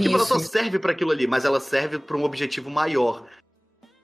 Tipo, ela só Isso. serve pra aquilo ali, mas ela serve pra um objetivo maior.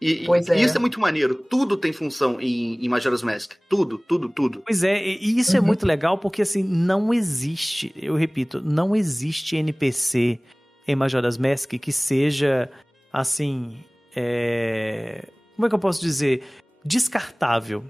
E, e- Pois é. e isso é muito maneiro. Tudo tem função em, em Majora's Mask. Tudo, tudo, tudo. Pois é, e isso é Uhum. muito legal porque assim, não existe, eu repito, não existe NPC em Majora's Mask que seja assim, é... como é que eu posso dizer? Descartável.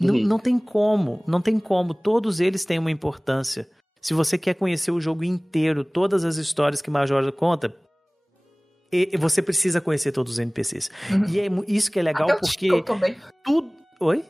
Não, Uhum. não tem como, não tem como. Todos eles têm uma importância. Se você quer conhecer o jogo inteiro, todas as histórias que Majora conta, e- você precisa conhecer todos os NPCs. Uhum. E é isso que é legal Até o porque Tinkle também. tudo. Oi?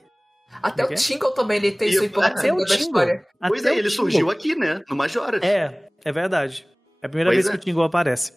Até o Como é que Tinkle também, ele tem E sua importância Até o da Tingle. história. Pois Até é, o ele Tingle. surgiu aqui, né? No Majora's. É, é verdade. É a primeira Pois vez é. que o Tingle aparece.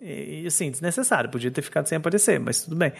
E, assim, desnecessário. Podia ter ficado sem aparecer, mas tudo bem.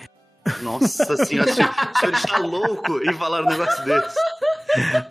Nossa senhora, o senhor o senhor está louco em falar um negócio desse.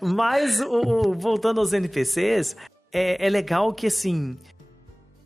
Mas, o, o- voltando aos NPCs, é, é legal que, assim,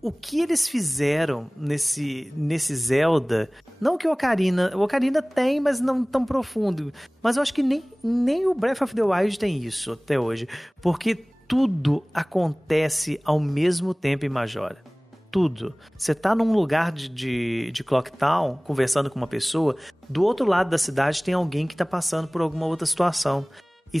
o que eles fizeram nesse, nesse Zelda, não que o Ocarina, o Ocarina tem, mas não tão profundo, mas eu acho que nem, nem o Breath of the Wild tem isso até hoje, porque tudo acontece ao mesmo tempo em Majora. Tudo. Você tá num lugar de, de, de Clock Town, conversando com uma pessoa, do outro lado da cidade tem alguém que tá passando por alguma outra situação. E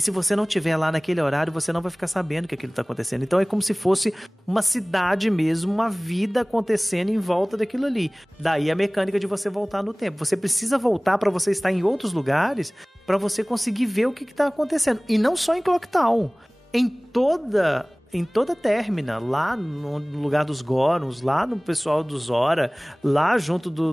se você não tiver lá naquele horário, você não vai ficar sabendo que aquilo está acontecendo. Então é como se fosse uma cidade mesmo, uma vida acontecendo em volta daquilo ali. Daí a mecânica de você voltar no tempo. Você precisa voltar para você estar em outros lugares para você conseguir ver o que está acontecendo. E não só em Clock Town. Em toda em toda Termina, lá no lugar dos Gorons, lá no pessoal do Zora, lá junto do,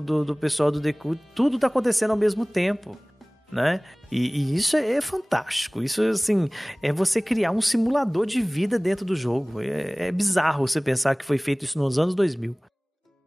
do, do pessoal do Deku, tudo tá acontecendo ao mesmo tempo né? E, e isso é, é fantástico. Isso, assim, é você criar um simulador de vida dentro do jogo. É, é bizarro você pensar que foi feito isso nos anos 2000.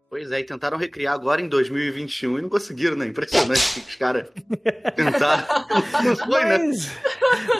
Pois é, e tentaram recriar agora em 2021 e não conseguiram, né? Impressionante que os caras tentaram. Não foi, né? Mas,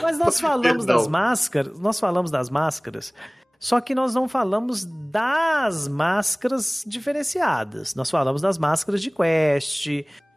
mas nós falamos Perdão. das máscaras, nós falamos das máscaras, só que nós não falamos das máscaras diferenciadas. Nós falamos das máscaras de quest,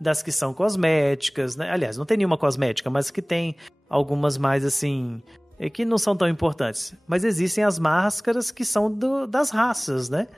das que são cosméticas, né? Aliás, não tem nenhuma cosmética, mas que tem algumas mais assim, é que não são tão importantes. Mas existem as máscaras que são do- das raças, né?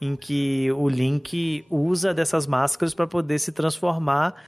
Em que o Link usa dessas máscaras para poder se transformar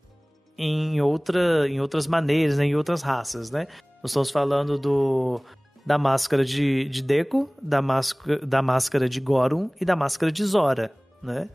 em, outra, em outras maneiras, né? em outras raças, né? Nós estamos falando do, da máscara de, de Deku, da máscara, da máscara de Gorum e da máscara de Zora, né?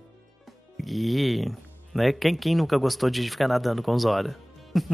E né, quem, quem nunca gostou de ficar nadando com Zora?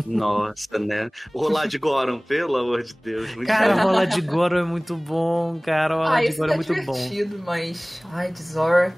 Nossa, né? Rolar de Goron, pelo amor de Deus. Muito Cara, bom. rola de Goron é muito bom, cara. Rola Ah, de Goron tá é muito bom. divertido, mas. Ai, de Zora.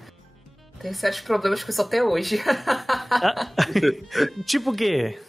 Tem sérios problemas com isso até hoje. Tipo o quê?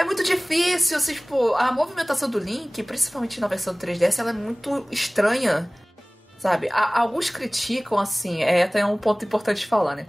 É muito difícil, assim, tipo, a movimentação do Link, principalmente na versão do 3DS, ela é muito estranha, sabe? Alguns criticam, assim, é até um ponto importante de falar, né?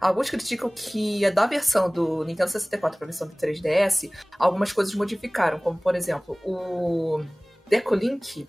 Alguns criticam que da versão do Nintendo 64 para a versão do 3DS, algumas coisas modificaram, como por exemplo, o Deco Link,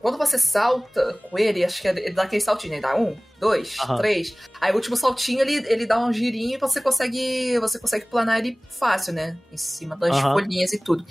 quando você salta com ele, acho que é- ele dá aquele saltinho, né? Dá um, dois, Aham. três. Aí o último saltinho ele, ele dá um girinho e você consegue, você consegue planar ele fácil, né? Em cima das Aham. folhinhas e tudo.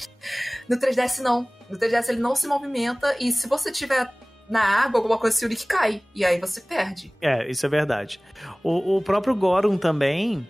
No 3DS não. No 3DS ele não se movimenta e se você tiver na água, alguma coisa, assim, o Link cai. E aí você perde. É, isso é verdade. O, o próprio Goron também,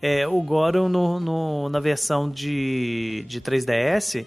é, o Goron no, no- na versão de, de 3DS,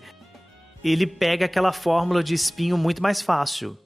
ele pega aquela fórmula de espinho muito mais fácil.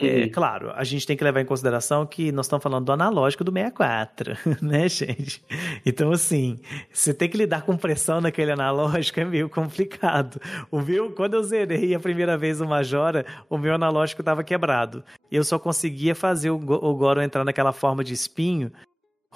É, Uhum. claro, a gente tem que levar em consideração que nós estamos falando do analógico do 64, né, gente? Então, assim, você tem que lidar com pressão naquele analógico é meio complicado. O meu, quando eu zerei a primeira vez o Majora, o meu analógico estava quebrado. E eu só conseguia fazer o, o Goro entrar naquela forma de espinho,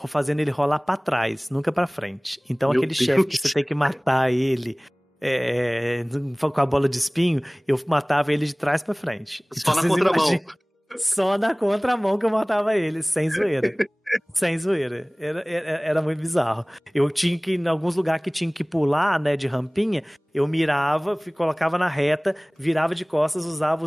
fazendo ele rolar para trás, nunca para frente. Então, Meu aquele chefe que você tem que matar ele. É, com a bola de espinho, eu matava ele de trás para frente. Só na Vocês contramão. imaginam- só na contramão que eu matava ele, sem zoeira. sem zoeira. Era, era, era muito bizarro. Eu tinha que, em alguns lugares que tinha que pular, né, de rampinha, Eu mirava, colocava na reta, virava de costas, usava o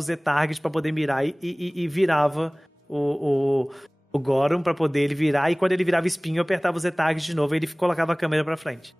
Z-Target pra poder mirar e, e, e virava o, o, o Goron pra poder ele virar. E quando ele virava espinho, eu apertava o Z-Target de novo e ele colocava a câmera pra frente.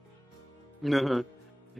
Uhum.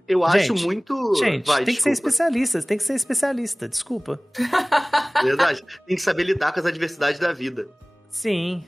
Eu acho Gente, muito. Gente, Vai, tem que ser desculpa. especialista, tem que ser especialista, desculpa. Verdade. Tem que saber lidar com as adversidades da vida. Sim.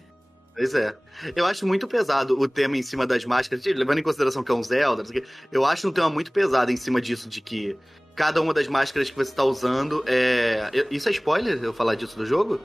Pois é. Eu acho muito pesado o tema em cima das máscaras, levando em consideração que é um Zelda, eu acho um tema muito pesado em cima disso, de que cada uma das máscaras que você tá usando é. Isso é spoiler eu falar disso do jogo?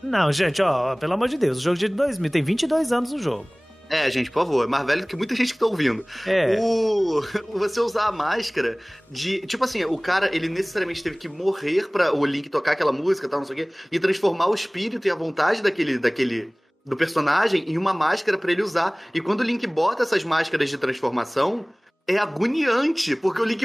Não, gente, ó, pelo amor de Deus, o jogo de 2000 tem 22 anos o jogo. É, gente, por favor, é mais velho do que muita gente que tá ouvindo. É. O... Você usar a máscara de. Tipo assim, o cara, ele necessariamente teve que morrer pra o Link tocar aquela música tal, não sei o quê, e transformar o espírito e a vontade daquele. daquele do personagem em uma máscara pra ele usar. E quando o Link bota essas máscaras de transformação, é agoniante, porque o Link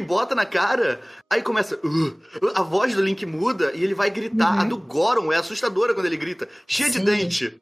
bota na cara, aí começa. "Uh", a voz do Link muda e ele vai gritar. Uhum. A do Goron é assustadora quando ele grita, cheia de Sim. dente.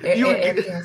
É, E o- é, é.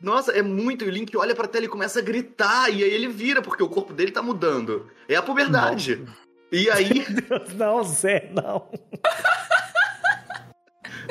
Nossa, é muito. E o Link olha pra tela e começa a gritar. E aí ele vira, porque o corpo dele tá mudando. É a puberdade. E aí, não, Zé, não.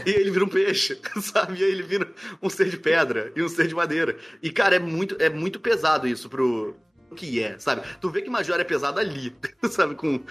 e ele vira um peixe, sabe? E aí ele vira um ser de pedra e um ser de madeira. E, cara, é muito, é muito pesado isso pro o que é, sabe? Tu vê que Major é pesado ali, sabe? Com,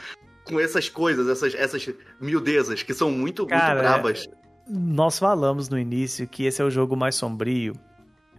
com essas coisas, essas, essas miudezas que são muito, Cara, muito brabas. Nós falamos no início que esse é o jogo mais sombrio,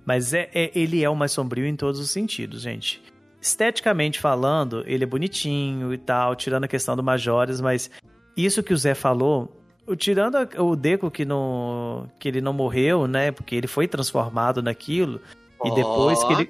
mas é, é- ele é o mais sombrio em todos os sentidos, gente. Esteticamente falando, ele é bonitinho e tal, tirando a questão do Majores, mas isso que o Zé falou, tirando o Deco que, não, que ele não morreu, né? Porque ele foi transformado naquilo, e depois que ele.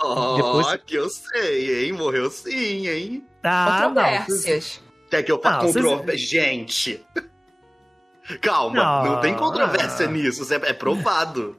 Ó, depois- que eu sei, hein? Morreu sim, hein? Ah. Controvérsias. Quer que eu faça Não, vocês- controvérsia? Gente! Calma, não, Não. tem controvérsia nisso, isso é, é provado.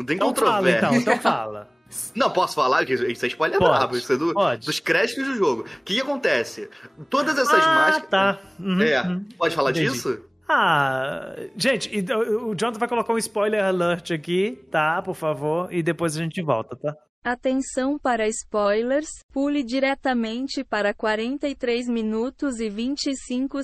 Não tem Então fala, controvérsia. então, então fala. Não, posso falar? que Isso é spoiler Pode, brabo, isso é do- pode. dos créditos do jogo. O que, que acontece? Todas essas ah, máscaras. tá. Uhum, É, uhum. pode falar Entendi. disso? Ah, gente, e- o Jonathan vai colocar um spoiler alert aqui, tá? Por favor, e depois a gente volta, tá? Atenção para spoilers, pule diretamente para 43 minutos e 25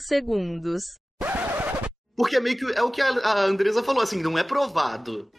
segundos. Porque é meio que é o que a a Andresa falou, assim, não é provado.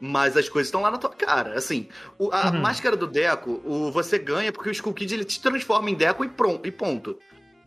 Mas as coisas estão lá na tua cara. Assim, o- a Uhum. máscara do Deco, o, você ganha porque o Skull Kid ele te transforma em Deco e, pronto, e ponto.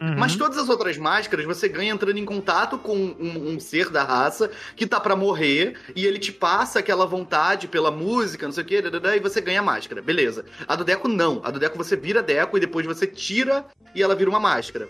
Uhum. Mas todas as outras máscaras você ganha entrando em contato com um, um ser da raça que tá pra morrer e ele te passa aquela vontade pela música, não sei o que, e você ganha a máscara. Beleza. A do Deco não. A do Deco você vira Deco e depois você tira e ela vira uma máscara.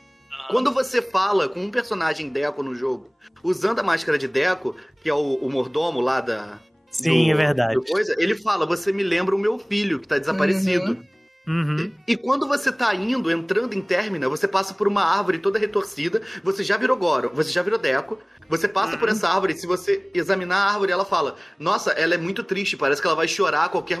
Quando você fala com um personagem Deco no jogo, usando a máscara de Deco, que é o, o mordomo lá da. Sim, do- é verdade. coisa, ele fala: Você me lembra o meu filho que tá desaparecido. Uhum. E quando você tá indo, entrando em Termina, você passa por uma árvore toda retorcida, você já virou Goro, você já virou Deco, você passa por essa árvore, se você examinar a árvore, ela fala, nossa, ela é muito triste, parece que ela vai chorar a qualquer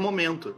momento.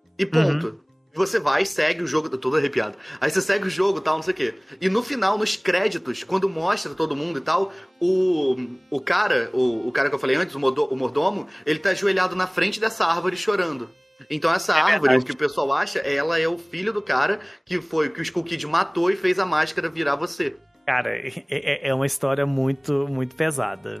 E ponto. Você vai, segue o jogo, tô todo arrepiado. Aí você segue o jogo tal, não sei o quê. E no final, nos créditos, quando mostra todo mundo e tal, o, o cara, o, o cara que eu falei antes, o, modo- o mordomo, ele tá ajoelhado na frente dessa árvore chorando. Então essa árvore, É verdade. o que o pessoal acha, ela é o filho do cara que foi que o Skull Kid matou e fez a máscara virar você. Cara, é- é, é uma história muito, muito pesada.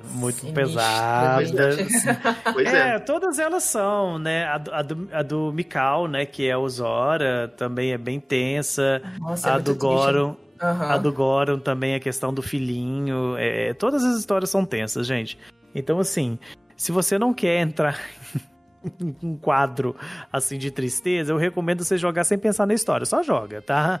Muito pesada. Pois é. É, todas elas são, né? A, do- a do, a do Mikau, né? Que é o Zora, também é bem tensa. Nossa, é a muito do triste. Goron. Aham. A do Goron também, a questão do filhinho. é, todas as histórias são tensas, gente. Então, assim, se você não quer entrar em um quadro assim de tristeza, eu recomendo você jogar sem pensar na história. Só joga, tá?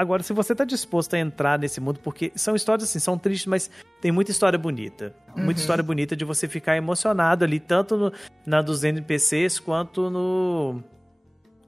Agora, se você tá disposto a entrar nesse mundo, porque são histórias assim, são tristes, mas tem muita história bonita. Muita Uhum. história bonita de você ficar emocionado ali, tanto no- na dos NPCs quanto no.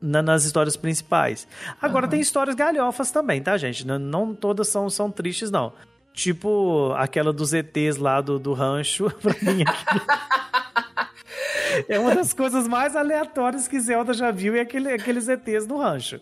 na- nas histórias principais. Agora Uhum. tem histórias galhofas também, tá, gente? Não, não todas são, são tristes, não. Tipo aquela dos ETs lá do, do rancho, pra mim aqui. É uma das coisas mais aleatórias que Zelda já viu é aquele, aqueles ETs do rancho.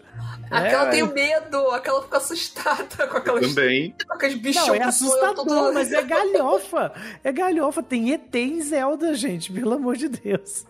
Aquela É, tem medo, aquela fica assustada com aquelas, Também. com aqueles bichos. Não, é assustador, mas é galhofa. É galhofa. Tem ET em Zelda, gente, pelo amor de Deus.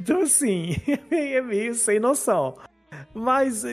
Então, assim, é meio sem noção. Mas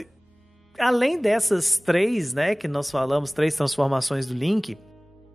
além dessas três, né, que nós falamos, três transformações do Link,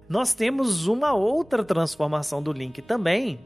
nós temos uma outra transformação do Link também,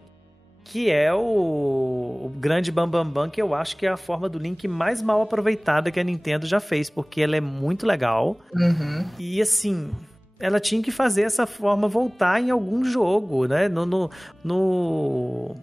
que é o, o grande Bambambam, Bam Bam, que eu acho que é a forma do Link mais mal aproveitada que a Nintendo já fez, porque ela é muito legal. Uhum. E assim, ela tinha que fazer essa forma voltar em algum jogo, né? No, no, no,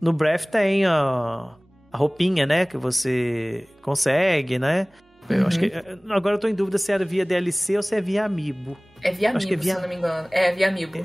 no Breath tem a, a roupinha, né? Que você consegue, né? Eu Uhum. acho que. Agora eu tô em dúvida se era via DLC ou se é via Amiibo. É via Acho Amiibo, é via- se eu não me engano. É via Amiibo. É,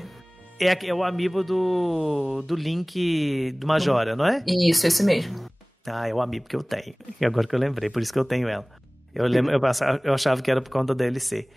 aqui- é o Amiibo do, do Link do Majora, não é? Isso, esse mesmo. Ah, é o Amiibo que eu tenho. E agora que eu lembrei, por isso que eu tenho ela. Eu, lembro, eu, passava- eu achava que era por conta da DLC.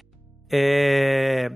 É,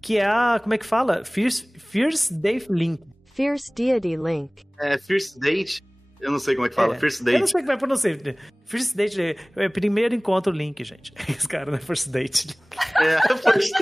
que é a. Como é que fala? Fierce, Fierce Day Link. Fierce Deity Link. É, First Date. Eu não sei como é que fala. É, First Eu não Date. sei como é que vai pronunciar. First Date é, é primeiro encontro Link, gente. Esse cara não é First Date. É, first...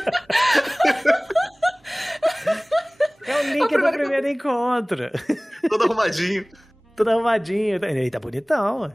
O Link do primeiro primeiro encontro. todo arrumadinho. Tudo arrumadinho. Ele tá bonitão.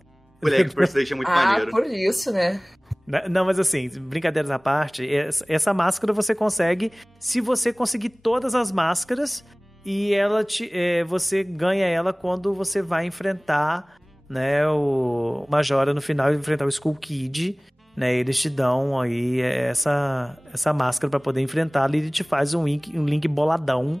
Moleque, First Date é muito ah, maneiro. por isso, né? Não, Não, mas assim, brincadeiras à parte, essa, máscara você consegue se você conseguir todas as máscaras e ela te, é, você ganha ela quando você vai enfrentar né, o Majora no final, enfrentar o Skull Kid. Né, eles te dão aí essa, essa máscara pra poder enfrentá-lo e ele te faz um link, um link boladão.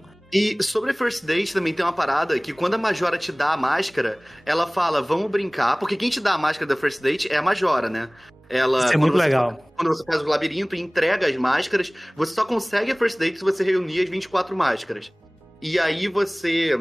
E sobre First Date também tem uma parada que quando a Majora te dá a máscara, ela fala, vamos brincar, porque quem te dá a máscara da First Date é a Majora, né? Ela, Isso é muito legal. Quando você faz o labirinto e entrega as máscaras, você só consegue a First Date se você reunir as 24 máscaras. E aí você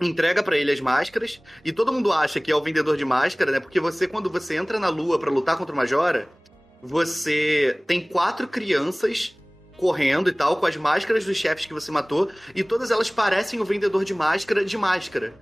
entrega pra ele as máscaras e todo mundo acha que é o vendedor de máscara, né? Porque você quando você entra na lua pra lutar contra o Majora, você tem quatro crianças correndo e tal com as máscaras dos chefes que você matou e todas elas parecem o vendedor de máscara de máscara.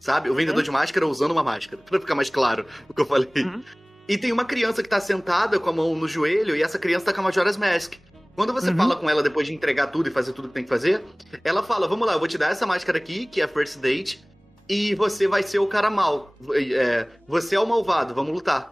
Sabe? O vendedor de máscara usando uma máscara. Pra ficar mais claro o que eu falei. Uhum. E tem uma criança que tá sentada com a mão no joelho e essa criança tá com a Majora's Mask. Quando você Uhum. fala com ela depois de entregar tudo e fazer tudo que tem que fazer, ela fala: Vamos lá, eu vou te dar essa máscara aqui, que é a First Date, e você vai ser o cara mal. É, você é o malvado, vamos lutar.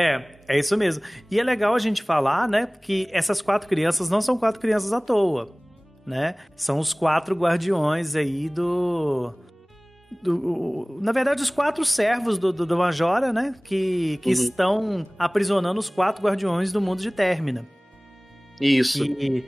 É, é isso mesmo. E é legal a gente falar, né, que essas quatro crianças não são quatro crianças à toa, né? São os quatro guardiões aí do... do na verdade, os quatro servos do, do, do Majora, né, que, que Uhum. estão aprisionando os quatro guardiões do mundo de Termina. Isso. Que,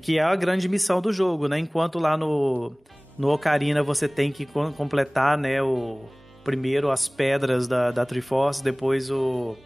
que é a grande missão do jogo, né? Enquanto lá no, no Ocarina você tem que co- completar, né, o... Primeiro as pedras da, da Triforce, depois o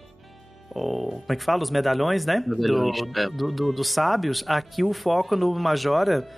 o- como é que fala? Os medalhões, né? Medalhões, do, é. do- do- dos sábios. Aqui o foco no Majora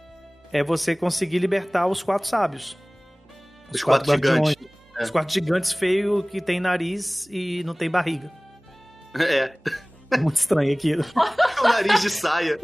é você conseguir libertar os quatro sábios. Os quatro guardiões. gigantes. É. Os quatro gigantes feios que tem nariz e não tem barriga. É. Muito estranho aquilo. O nariz de saia.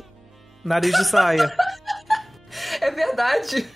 Nariz de saia. É verdade.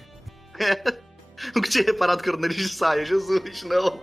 Nunca tinha reparado que era o nariz de saia, Jesus, não.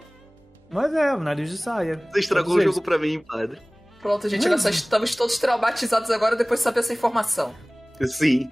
Mas é, nariz de saia. Você estragou o jogo pra mim, padre. Pronto, gente, nós estamos todos traumatizados agora depois de saber essa informação. Sim.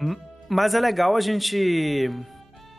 Mas é legal a gente.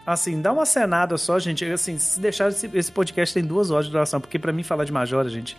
Assim, dá uma cenada só, gente. Assim, se deixar esse, esse podcast tem duas horas de duração, porque pra mim falar de Majora, gente,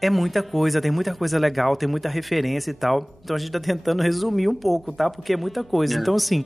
é muita coisa, tem muita coisa legal, tem muita referência e tal. Então a gente tá tentando resumir um pouco, tá? Porque é muita coisa. É. Então, assim,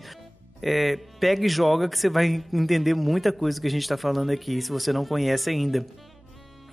é, pega e joga que você vai entender muita coisa que a gente tá falando aqui, se você não conhece ainda.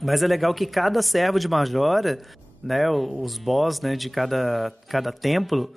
Mas é legal que cada servo de Majora, né, os boss, né, de cada, cada templo,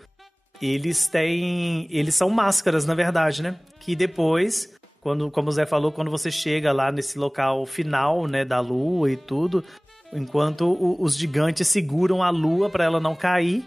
eles têm. Eles são máscaras, na verdade, né? Que depois, quando, como o Zé falou, quando você chega lá nesse local final, né, da lua e tudo, enquanto o- os gigantes seguram a lua para ela não cair,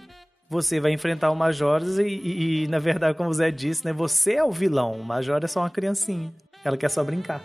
você vai enfrentar o Majoras e, e- e, na verdade, como o Zé disse, né, você é o vilão. O Major é só uma criancinha. Ela quer só brincar.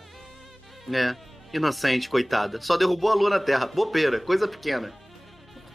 É. Inocente, coitada. Só derrubou a lua na terra. Bobeira, coisa pequena.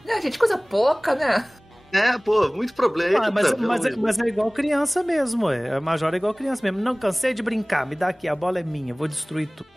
É, gente, coisa pouca, né? É, pô, muito problema. Ah, mas, mas, é, mas é igual criança mesmo, é. A Major é igual criança mesmo. Não, cansei de brincar, me dá aqui, a bola é minha, vou destruir tudo.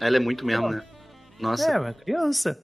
Ela é muito mesmo, né? Nossa. É, é criança.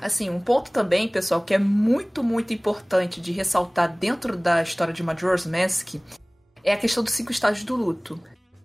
Assim, um ponto também, pessoal, que é muito, muito importante de ressaltar dentro da história de Majora's Mask é a questão dos cinco estágios do luto.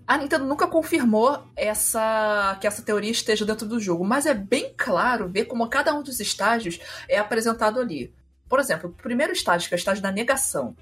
A Nintendo nunca confirmou essa que essa teoria esteja dentro do jogo, mas é bem claro ver como cada um dos estágios é apresentado ali. Por exemplo, o primeiro estágio, que é o estágio da negação.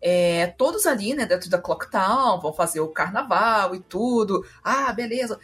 É, todos ali, né, dentro da Clock Town, vão fazer o carnaval e tudo. Ah, beleza.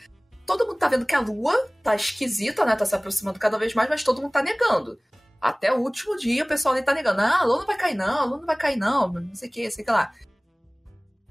Todo mundo tá vendo que a lua tá esquisita, né? Tá se aproximando cada vez mais, mas todo mundo tá negando. Até o último dia o pessoal ali tá negando. Ah, a lua não vai cair, não, a lua não vai cair, não, não sei o que, sei o que lá.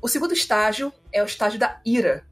O segundo estágio é o estágio da ira.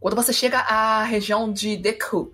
Quando você chega à região de Deku,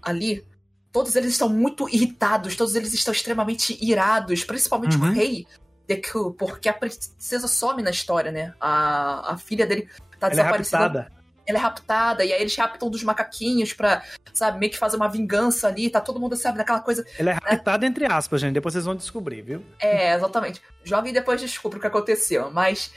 ali, todos eles estão muito irritados, todos eles estão extremamente irados, principalmente Uhum. o rei Deku, porque a princesa some na história, né? A, a filha dele tá Ela é desaparecida. raptada. ela é raptada, e aí eles raptam dos macaquinhos pra, sabe, meio que fazer uma vingança ali, tá todo mundo, sabe, naquela coisa. Ela é raptada entre aspas, gente. Depois vocês vão descobrir, viu? É, exatamente. Joga e depois descubra o que aconteceu. Mas.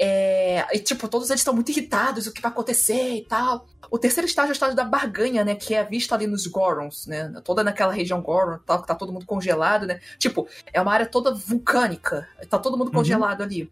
É, e, tipo, todos eles estão muito irritados, o que vai acontecer e tal. O terceiro estágio é o estágio da barganha, né? Que é vista ali nos Gorons, né? Toda naquela região Goron, tal, que tá todo mundo congelado, né? Tipo, é uma área toda vulcânica. Tá todo mundo Uhum. congelado ali.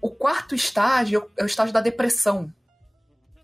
O quarto estágio é o estágio da depressão.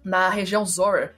Na região Zora.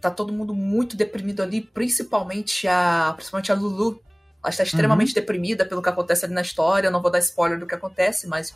Tá todo mundo muito deprimido ali, principalmente a, principalmente a Lulu. Ela está extremamente deprimida pelo que acontece ali na história. Eu não vou dar spoiler do que acontece, mas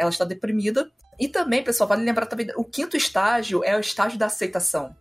ela está deprimida. E também, pessoal, vale lembrar também, o quinto estágio é o estágio da aceitação.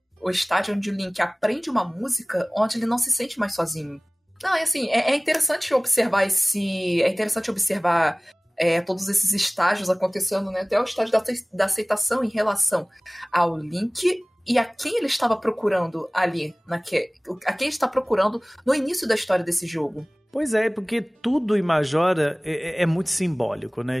O estágio onde o Link aprende uma música onde ele não se sente mais sozinho. Não, é assim, é, é interessante observar esse. É interessante observar é, todos esses estágios acontecendo, né? Até o estágio da, da aceitação em relação ao Link e a quem ele estava procurando ali, naque, a quem ele está procurando no início da história desse jogo. Pois é, porque tudo em Majora é, é muito simbólico, né? A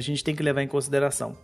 gente tem que levar em consideração.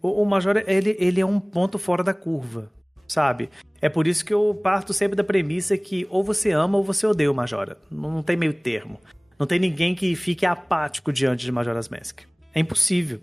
O, o Majora, ele, ele é um ponto fora da curva, sabe? É por isso que eu parto sempre da premissa que ou você ama ou você odeia o Majora. Não, não tem meio termo. Não tem ninguém que fique apático diante de Majora's Mask. É impossível.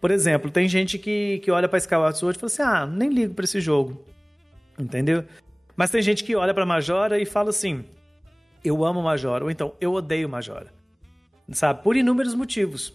Por exemplo, tem gente que, que olha pra Skyward Sword e fala assim, ah, nem ligo pra esse jogo. Entendeu? Mas tem gente que olha pra Majora e fala assim, eu amo Majora, ou então eu odeio Majora. Sabe? Por inúmeros motivos.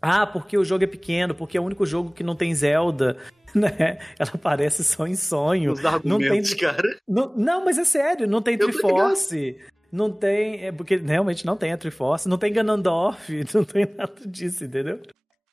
Ah, porque o jogo é pequeno, porque é o único jogo que não tem Zelda, né? Ela aparece só em sonho. Os Não tem, cara. não, não, mas é sério, não tem Eu Triforce. Não tem. É porque realmente não tem a Triforce, não tem Ganondorf, não tem nada disso, entendeu?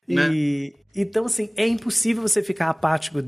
Né? E então, assim, é impossível você ficar apático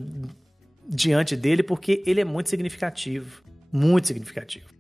diante dele porque ele é muito significativo. Muito significativo.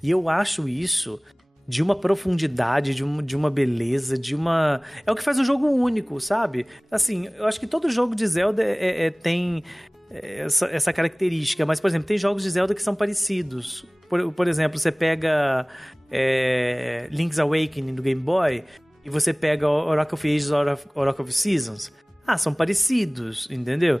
E eu acho isso de uma profundidade, de, um, de uma beleza, de uma. É o que faz um jogo único, sabe? Assim, eu acho que todo jogo de Zelda é- é- é- tem essa, essa característica, mas, por exemplo, tem jogos de Zelda que são parecidos. Por, por exemplo, você pega é, Link's Awakening do Game Boy e você pega Oracle of Ages, Oracle of Seasons. Ah, são parecidos, entendeu?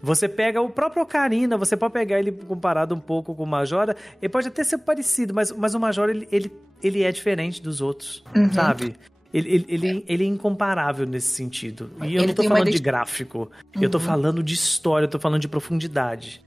Você pega o próprio Ocarina, você pode pegar ele comparado um pouco com o Majora, ele pode até ser parecido, mas, mas o Majora, ele, ele, ele é diferente dos outros, Uhum. sabe? Ele, ele, ele, ele é incomparável nesse sentido. E eu Ele não tô falando de gráfico, eu tô Uhum. falando de história, eu tô falando de profundidade.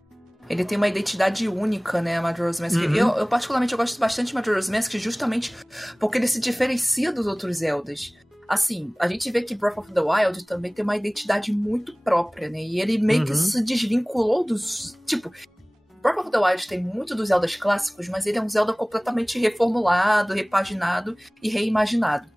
Ele tem uma identidade única, né, Majora's Mask. Uhum. Eu, eu, particularmente, eu gosto bastante de Majora's Mask justamente porque ele se diferencia dos outros Zeldas. Assim, a gente vê que Breath of the Wild também tem uma identidade muito própria, né? E ele meio que Uhum. se desvinculou dos... Tipo, Breath of the Wild tem muito dos Zeldas clássicos, mas ele é um Zelda completamente reformulado, repaginado e reimaginado.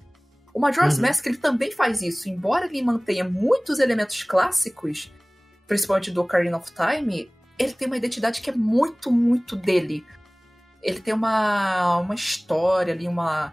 O Majora's Uhum. Mask ele também faz isso, embora ele mantenha muitos elementos clássicos, principalmente do Ocarina of Time, ele tem uma identidade que é muito, muito dele. Ele tem uma, uma história ali, uma,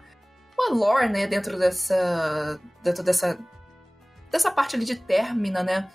uma lore, né, dentro dessa. dentro dessa. dessa parte ali de Termina, né?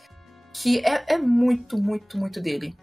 Que é, é muito, muito, muito dele.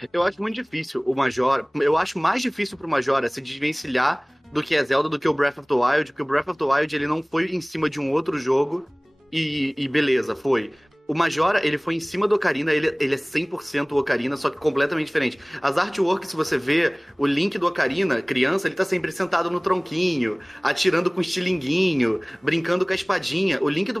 Eu acho muito difícil o Majora. Eu acho mais difícil pro Majora se desvencilhar do que é Zelda do que o Breath of the Wild, porque o Breath of the Wild ele não foi em cima de um outro jogo e, e beleza, foi. O Majora, ele foi em cima do Ocarina, ele, ele é 100% o Ocarina, só que completamente diferente. As artworks, se você vê, o Link do Ocarina, criança, ele tá sempre sentado no tronquinho, atirando com estilinguinho, brincando com a espadinha. O Link do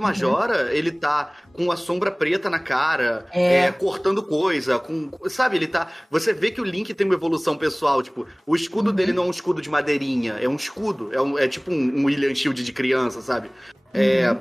Majora, ele tá com a sombra preta na cara, É. é, cortando coisa, com. Sabe, ele tá. Você vê que o Link tem uma evolução pessoal, tipo, o escudo Uhum. dele não é um escudo de madeirinha, é um escudo. É, um- é tipo um, um William Shield de criança, sabe? É.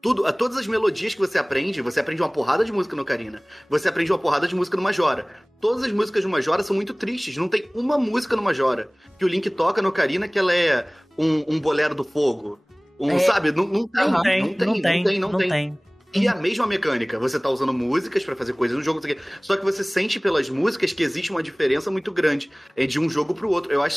Tudo, a todas as melodias que você aprende, você aprende uma porrada de música no Ocarina. Você aprende uma porrada de música no Majora. Todas as músicas do Majora são muito tristes. Não tem uma música no Majora que o Link toca no Ocarina que ela é um, um bolero do fogo. Um, É. Sabe? Não, não tem, Não tem, não tem, não tem, não tem. tem. E a mesma mecânica, você tá usando músicas pra fazer coisas no jogo, não sei o quê. só que você sente pelas músicas que existe uma diferença muito grande é de um jogo pro outro. Eu acho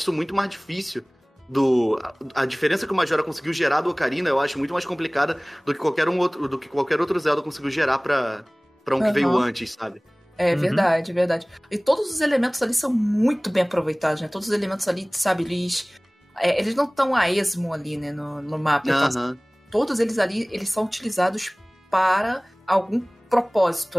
isso muito mais difícil do a, diferença que o Majora conseguiu gerar do Ocarina, eu acho muito mais complicada do que qualquer um outro, do que qualquer outro Zelda conseguiu gerar pra para um que Aham. veio antes, sabe? É Uhum. verdade, verdade. E todos os elementos ali são muito bem aproveitados, né? Todos os elementos ali, sabe, eles. é, eles não estão a esmo ali, né, no, no mapa. Então, Aham. todos eles ali, eles são utilizados para algum propósito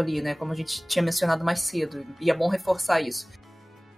ali, né? Como a gente tinha mencionado mais cedo. E é bom reforçar isso.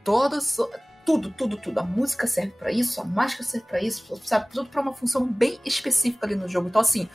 Todos, tudo, tudo, tudo. A música serve pra isso, a máscara serve pra isso, sabe? Tudo pra uma função bem específica ali no jogo. Então, assim,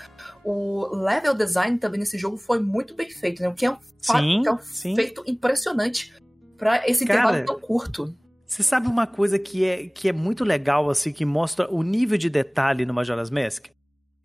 o level design também nesse jogo foi muito bem feito, né? O que é um, Sim, que é um sim. feito impressionante pra esse Cara, intervalo tão curto. Você sabe uma coisa que é, que é muito legal, assim, que mostra o nível de detalhe no Majora's Mask?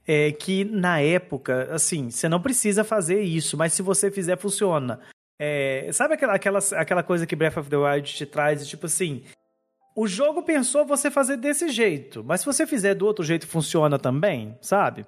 É que na época, assim, você não precisa fazer isso, mas se você fizer, funciona. É, sabe aquela, aquela, aquela coisa que Breath of the Wild te traz? Tipo assim, o jogo pensou você fazer desse jeito, mas se você fizer do outro jeito, funciona também, sabe?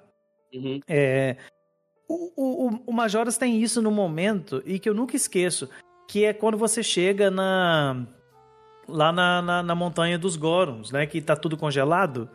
Uhum. É, o, o, o- Majoras tem isso no momento e que eu nunca esqueço, que é quando você chega na lá na, na, na montanha dos Gorons, né, que tá tudo congelado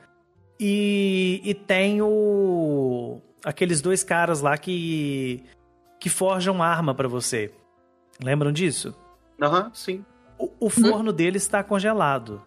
e, e tem o aqueles dois caras lá que que forjam arma pra você. Lembram disso? Aham, sim. O, forno deles está congelado.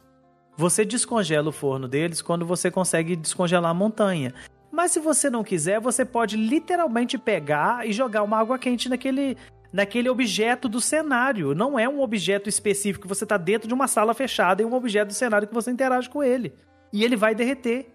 Você descongela o forno deles quando você consegue descongelar a montanha. Mas se você não quiser, você pode literalmente pegar e jogar uma água quente naquele, naquele objeto do cenário. Não é um objeto específico, você está dentro de uma sala fechada e um objeto do cenário que você interage com ele. E ele vai derreter.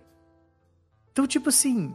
Então, tipo assim.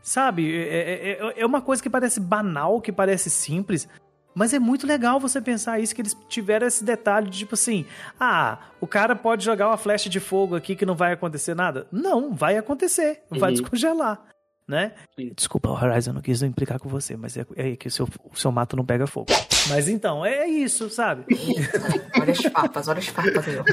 Sabe? É, é- é uma coisa que parece banal, que parece simples. Mas é muito legal você pensar isso, que eles tiveram esse detalhe de tipo assim: ah, o cara pode jogar uma flecha de fogo aqui que não vai acontecer nada. Não, vai acontecer, vai Uhum. descongelar, né? Desculpa, Horizon, eu não quis implicar com você, mas é, é que o seu, o seu mato não pega fogo. Mas então, é isso, sabe? Olha as farpas, olha as farpas aí, ó.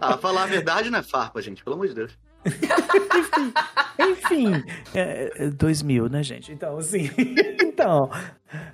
Ah, falar a verdade não é farpa, gente, pelo amor de Deus. Enfim, é, é 2000, né, gente? Então, assim, então,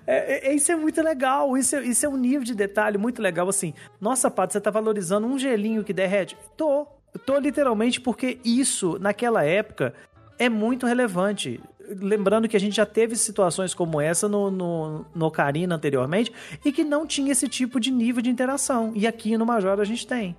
é, é- isso é muito legal, isso é, isso é um nível de detalhe muito legal, assim, nossa, Pato, você tá valorizando um gelinho que derrete? Tô, tô literalmente porque isso, naquela época, é muito relevante. Lembrando que a gente já teve situações como essa no, no, no Ocarina anteriormente e que não tinha esse tipo de nível de interação. E aqui no Major a gente tem.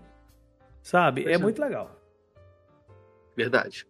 Sabe? É é. muito legal. Verdade.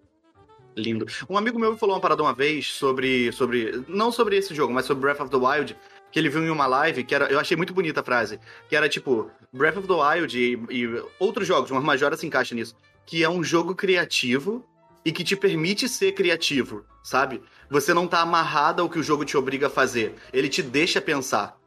Lindo. Um amigo meu me falou uma parada uma vez sobre. sobre. Não sobre esse jogo, mas sobre Breath of the Wild. Que ele viu em uma live, que era. Eu achei muito bonita a frase. Que era tipo, Breath of the Wild e, e outros jogos, mas Majora se encaixa nisso. Que é um jogo criativo e que te permite ser criativo, sabe? Você não tá amarrado ao que o jogo te obriga a fazer. Ele te deixa pensar.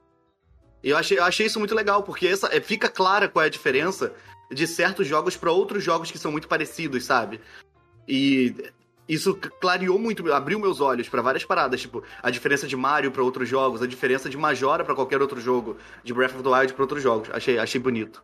Eu achei, eu achei isso muito legal, porque essa, é, fica clara qual é a diferença de certos jogos pra outros jogos que são muito parecidos, sabe? E isso clareou muito, abriu meus olhos pra várias paradas, tipo, a diferença de Mario pra outros jogos, a diferença de Majora pra qualquer outro jogo, de Breath of the Wild pra outros jogos. Achei, achei bonito.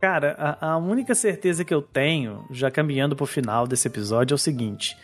Cara, a, a única certeza que eu tenho, já caminhando pro final desse episódio, é o seguinte: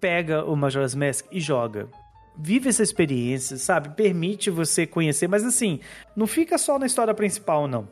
pega o Majora's Mask e joga. Vive essa experiência, sabe? Permite você conhecer, mas assim, não fica só na história principal, não.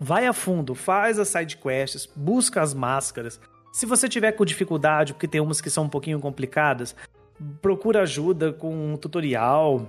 Vai a fundo, faz as side quests, busca as máscaras. Se você tiver com dificuldade, porque tem umas que são um pouquinho complicadas, procura ajuda com um tutorial,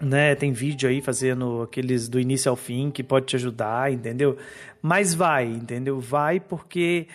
né? Tem vídeo aí fazendo aqueles do início ao fim que pode te ajudar, entendeu? Mas vai, entendeu? Vai porque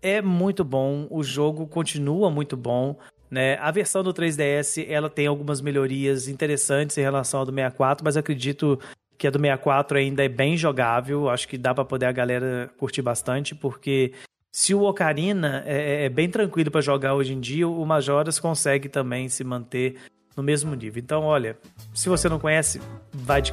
é muito bom, o jogo continua muito bom, né? A versão do 3DS, ela tem algumas melhorias interessantes em relação ao do 64, mas acredito que a do 64 ainda é bem jogável, acho que dá pra poder a galera curtir bastante, porque se o Ocarina é, é bem tranquilo pra jogar hoje em dia, o Majoras consegue também se manter no mesmo nível. Então, olha, se você não conhece, vai de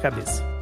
cabeça.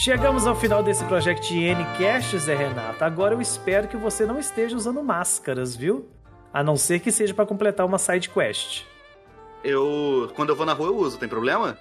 Chegamos ao final desse Project N-Cast, Zé Renato. Agora eu espero que você não esteja usando máscaras, viu? A não ser que seja para completar uma side quest. Eu. Quando eu vou na rua, eu uso, tem problema?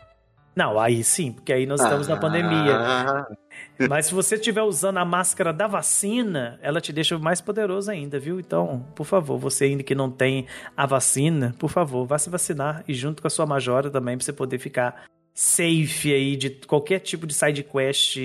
Não, aí sim, porque aí nós estamos na pandemia. Mas se você estiver usando a máscara da vacina, ela te deixa mais poderoso ainda, viu? Então, por favor, você ainda que não tem a vacina, por favor, vá se vacinar e junto com a sua majora também pra você poder ficar safe aí de qualquer tipo de side quest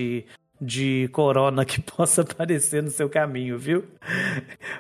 de corona que possa aparecer no seu caminho, viu?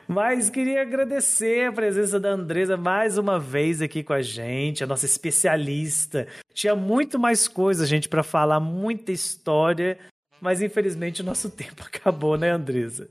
Mas queria agradecer a presença da Andresa mais uma vez aqui com a gente, a nossa especialista. Tinha muito mais coisa, gente, para falar, muita história, mas infelizmente o nosso tempo acabou, né, Andresa?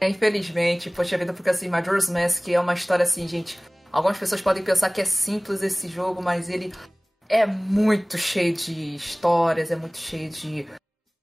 É, infelizmente, poxa vida, porque assim, Majora's Mask é uma história assim, gente. Algumas pessoas podem pensar que é simples esse jogo, mas ele é muito cheio de histórias, é muito cheio de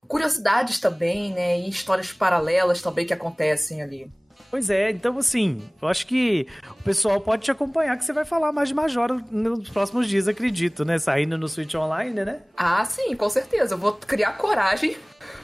curiosidades também, né? E histórias paralelas também que acontecem ali. Pois é, então assim, eu acho que o pessoal pode te acompanhar que você vai falar mais de Majora nos próximos dias, acredito, né? Saindo no Switch Online, né? Ah, sim, com certeza. Eu vou criar coragem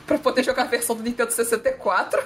para poder jogar a versão do Nintendo 64.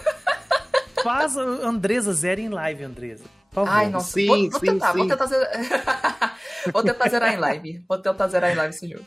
Faz a Andresa zero em live, Andresa. Por favor. Ai, nossa. Sim, vou, vou sim, tentar, sim. vou tentar zerar. vou tentar zerar em live. Vou tentar zerar em live esse jogo.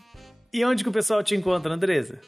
E onde que o pessoal te encontra, Andresa?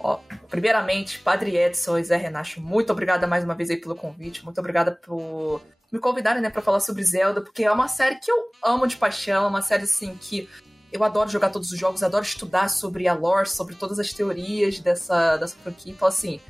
Ó, primeiramente, Padre Edson e Zé Renato, muito obrigada mais uma vez aí pelo convite, muito obrigada por me convidarem, né, pra falar sobre Zelda, porque é uma série que eu amo de paixão, é uma série, assim, que eu adoro jogar todos os jogos, adoro estudar sobre a lore, sobre todas as teorias dessa, dessa franquia, então, assim,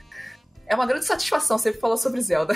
é uma grande satisfação sempre falar sobre Zelda.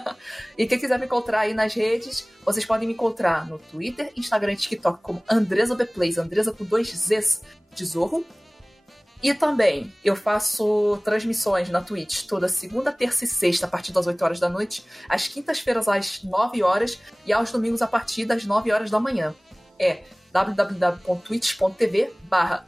e quem quiser me encontrar aí nas redes, vocês podem me encontrar no Twitter, Instagram e TikTok como Andresa Bplays, Andresa com dois Zs de Zorro. E também eu faço transmissões na Twitch toda segunda, terça e sexta a partir das 8 horas da noite, às quintas-feiras às 9 horas e aos domingos a partir das 9 horas da manhã. É www.twitch.tv barra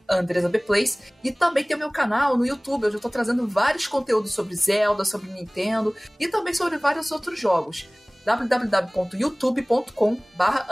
e também tem o meu canal no YouTube, onde eu tô trazendo vários conteúdos sobre Zelda, sobre Nintendo e também sobre vários outros jogos. www.youtube.com barra.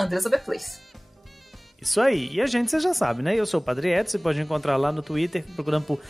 Isso aí. E a gente, você já sabe, né? Eu sou o Padre Edson, você pode encontrar lá no Twitter, procurando por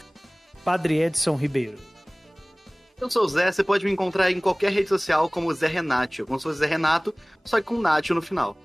Padre Edson Ribeiro. Eu sou o Zé, você pode me encontrar em qualquer rede social como Zé Renato, como se fosse Zé Renato, só que com Nacho no final.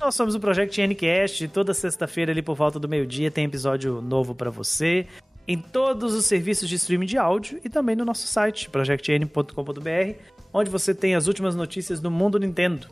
Nós somos o Project Ncast, toda sexta-feira ali por volta do meio-dia tem episódio novo pra você, em todos os serviços de streaming de áudio e também no nosso site, projectn.com.br, onde você tem as últimas notícias do mundo Nintendo.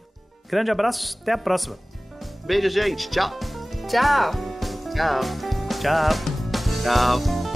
Grande abraço, até a próxima. Beijo, gente. Tchau. Tchau! Tchau. Tchau. Tchau.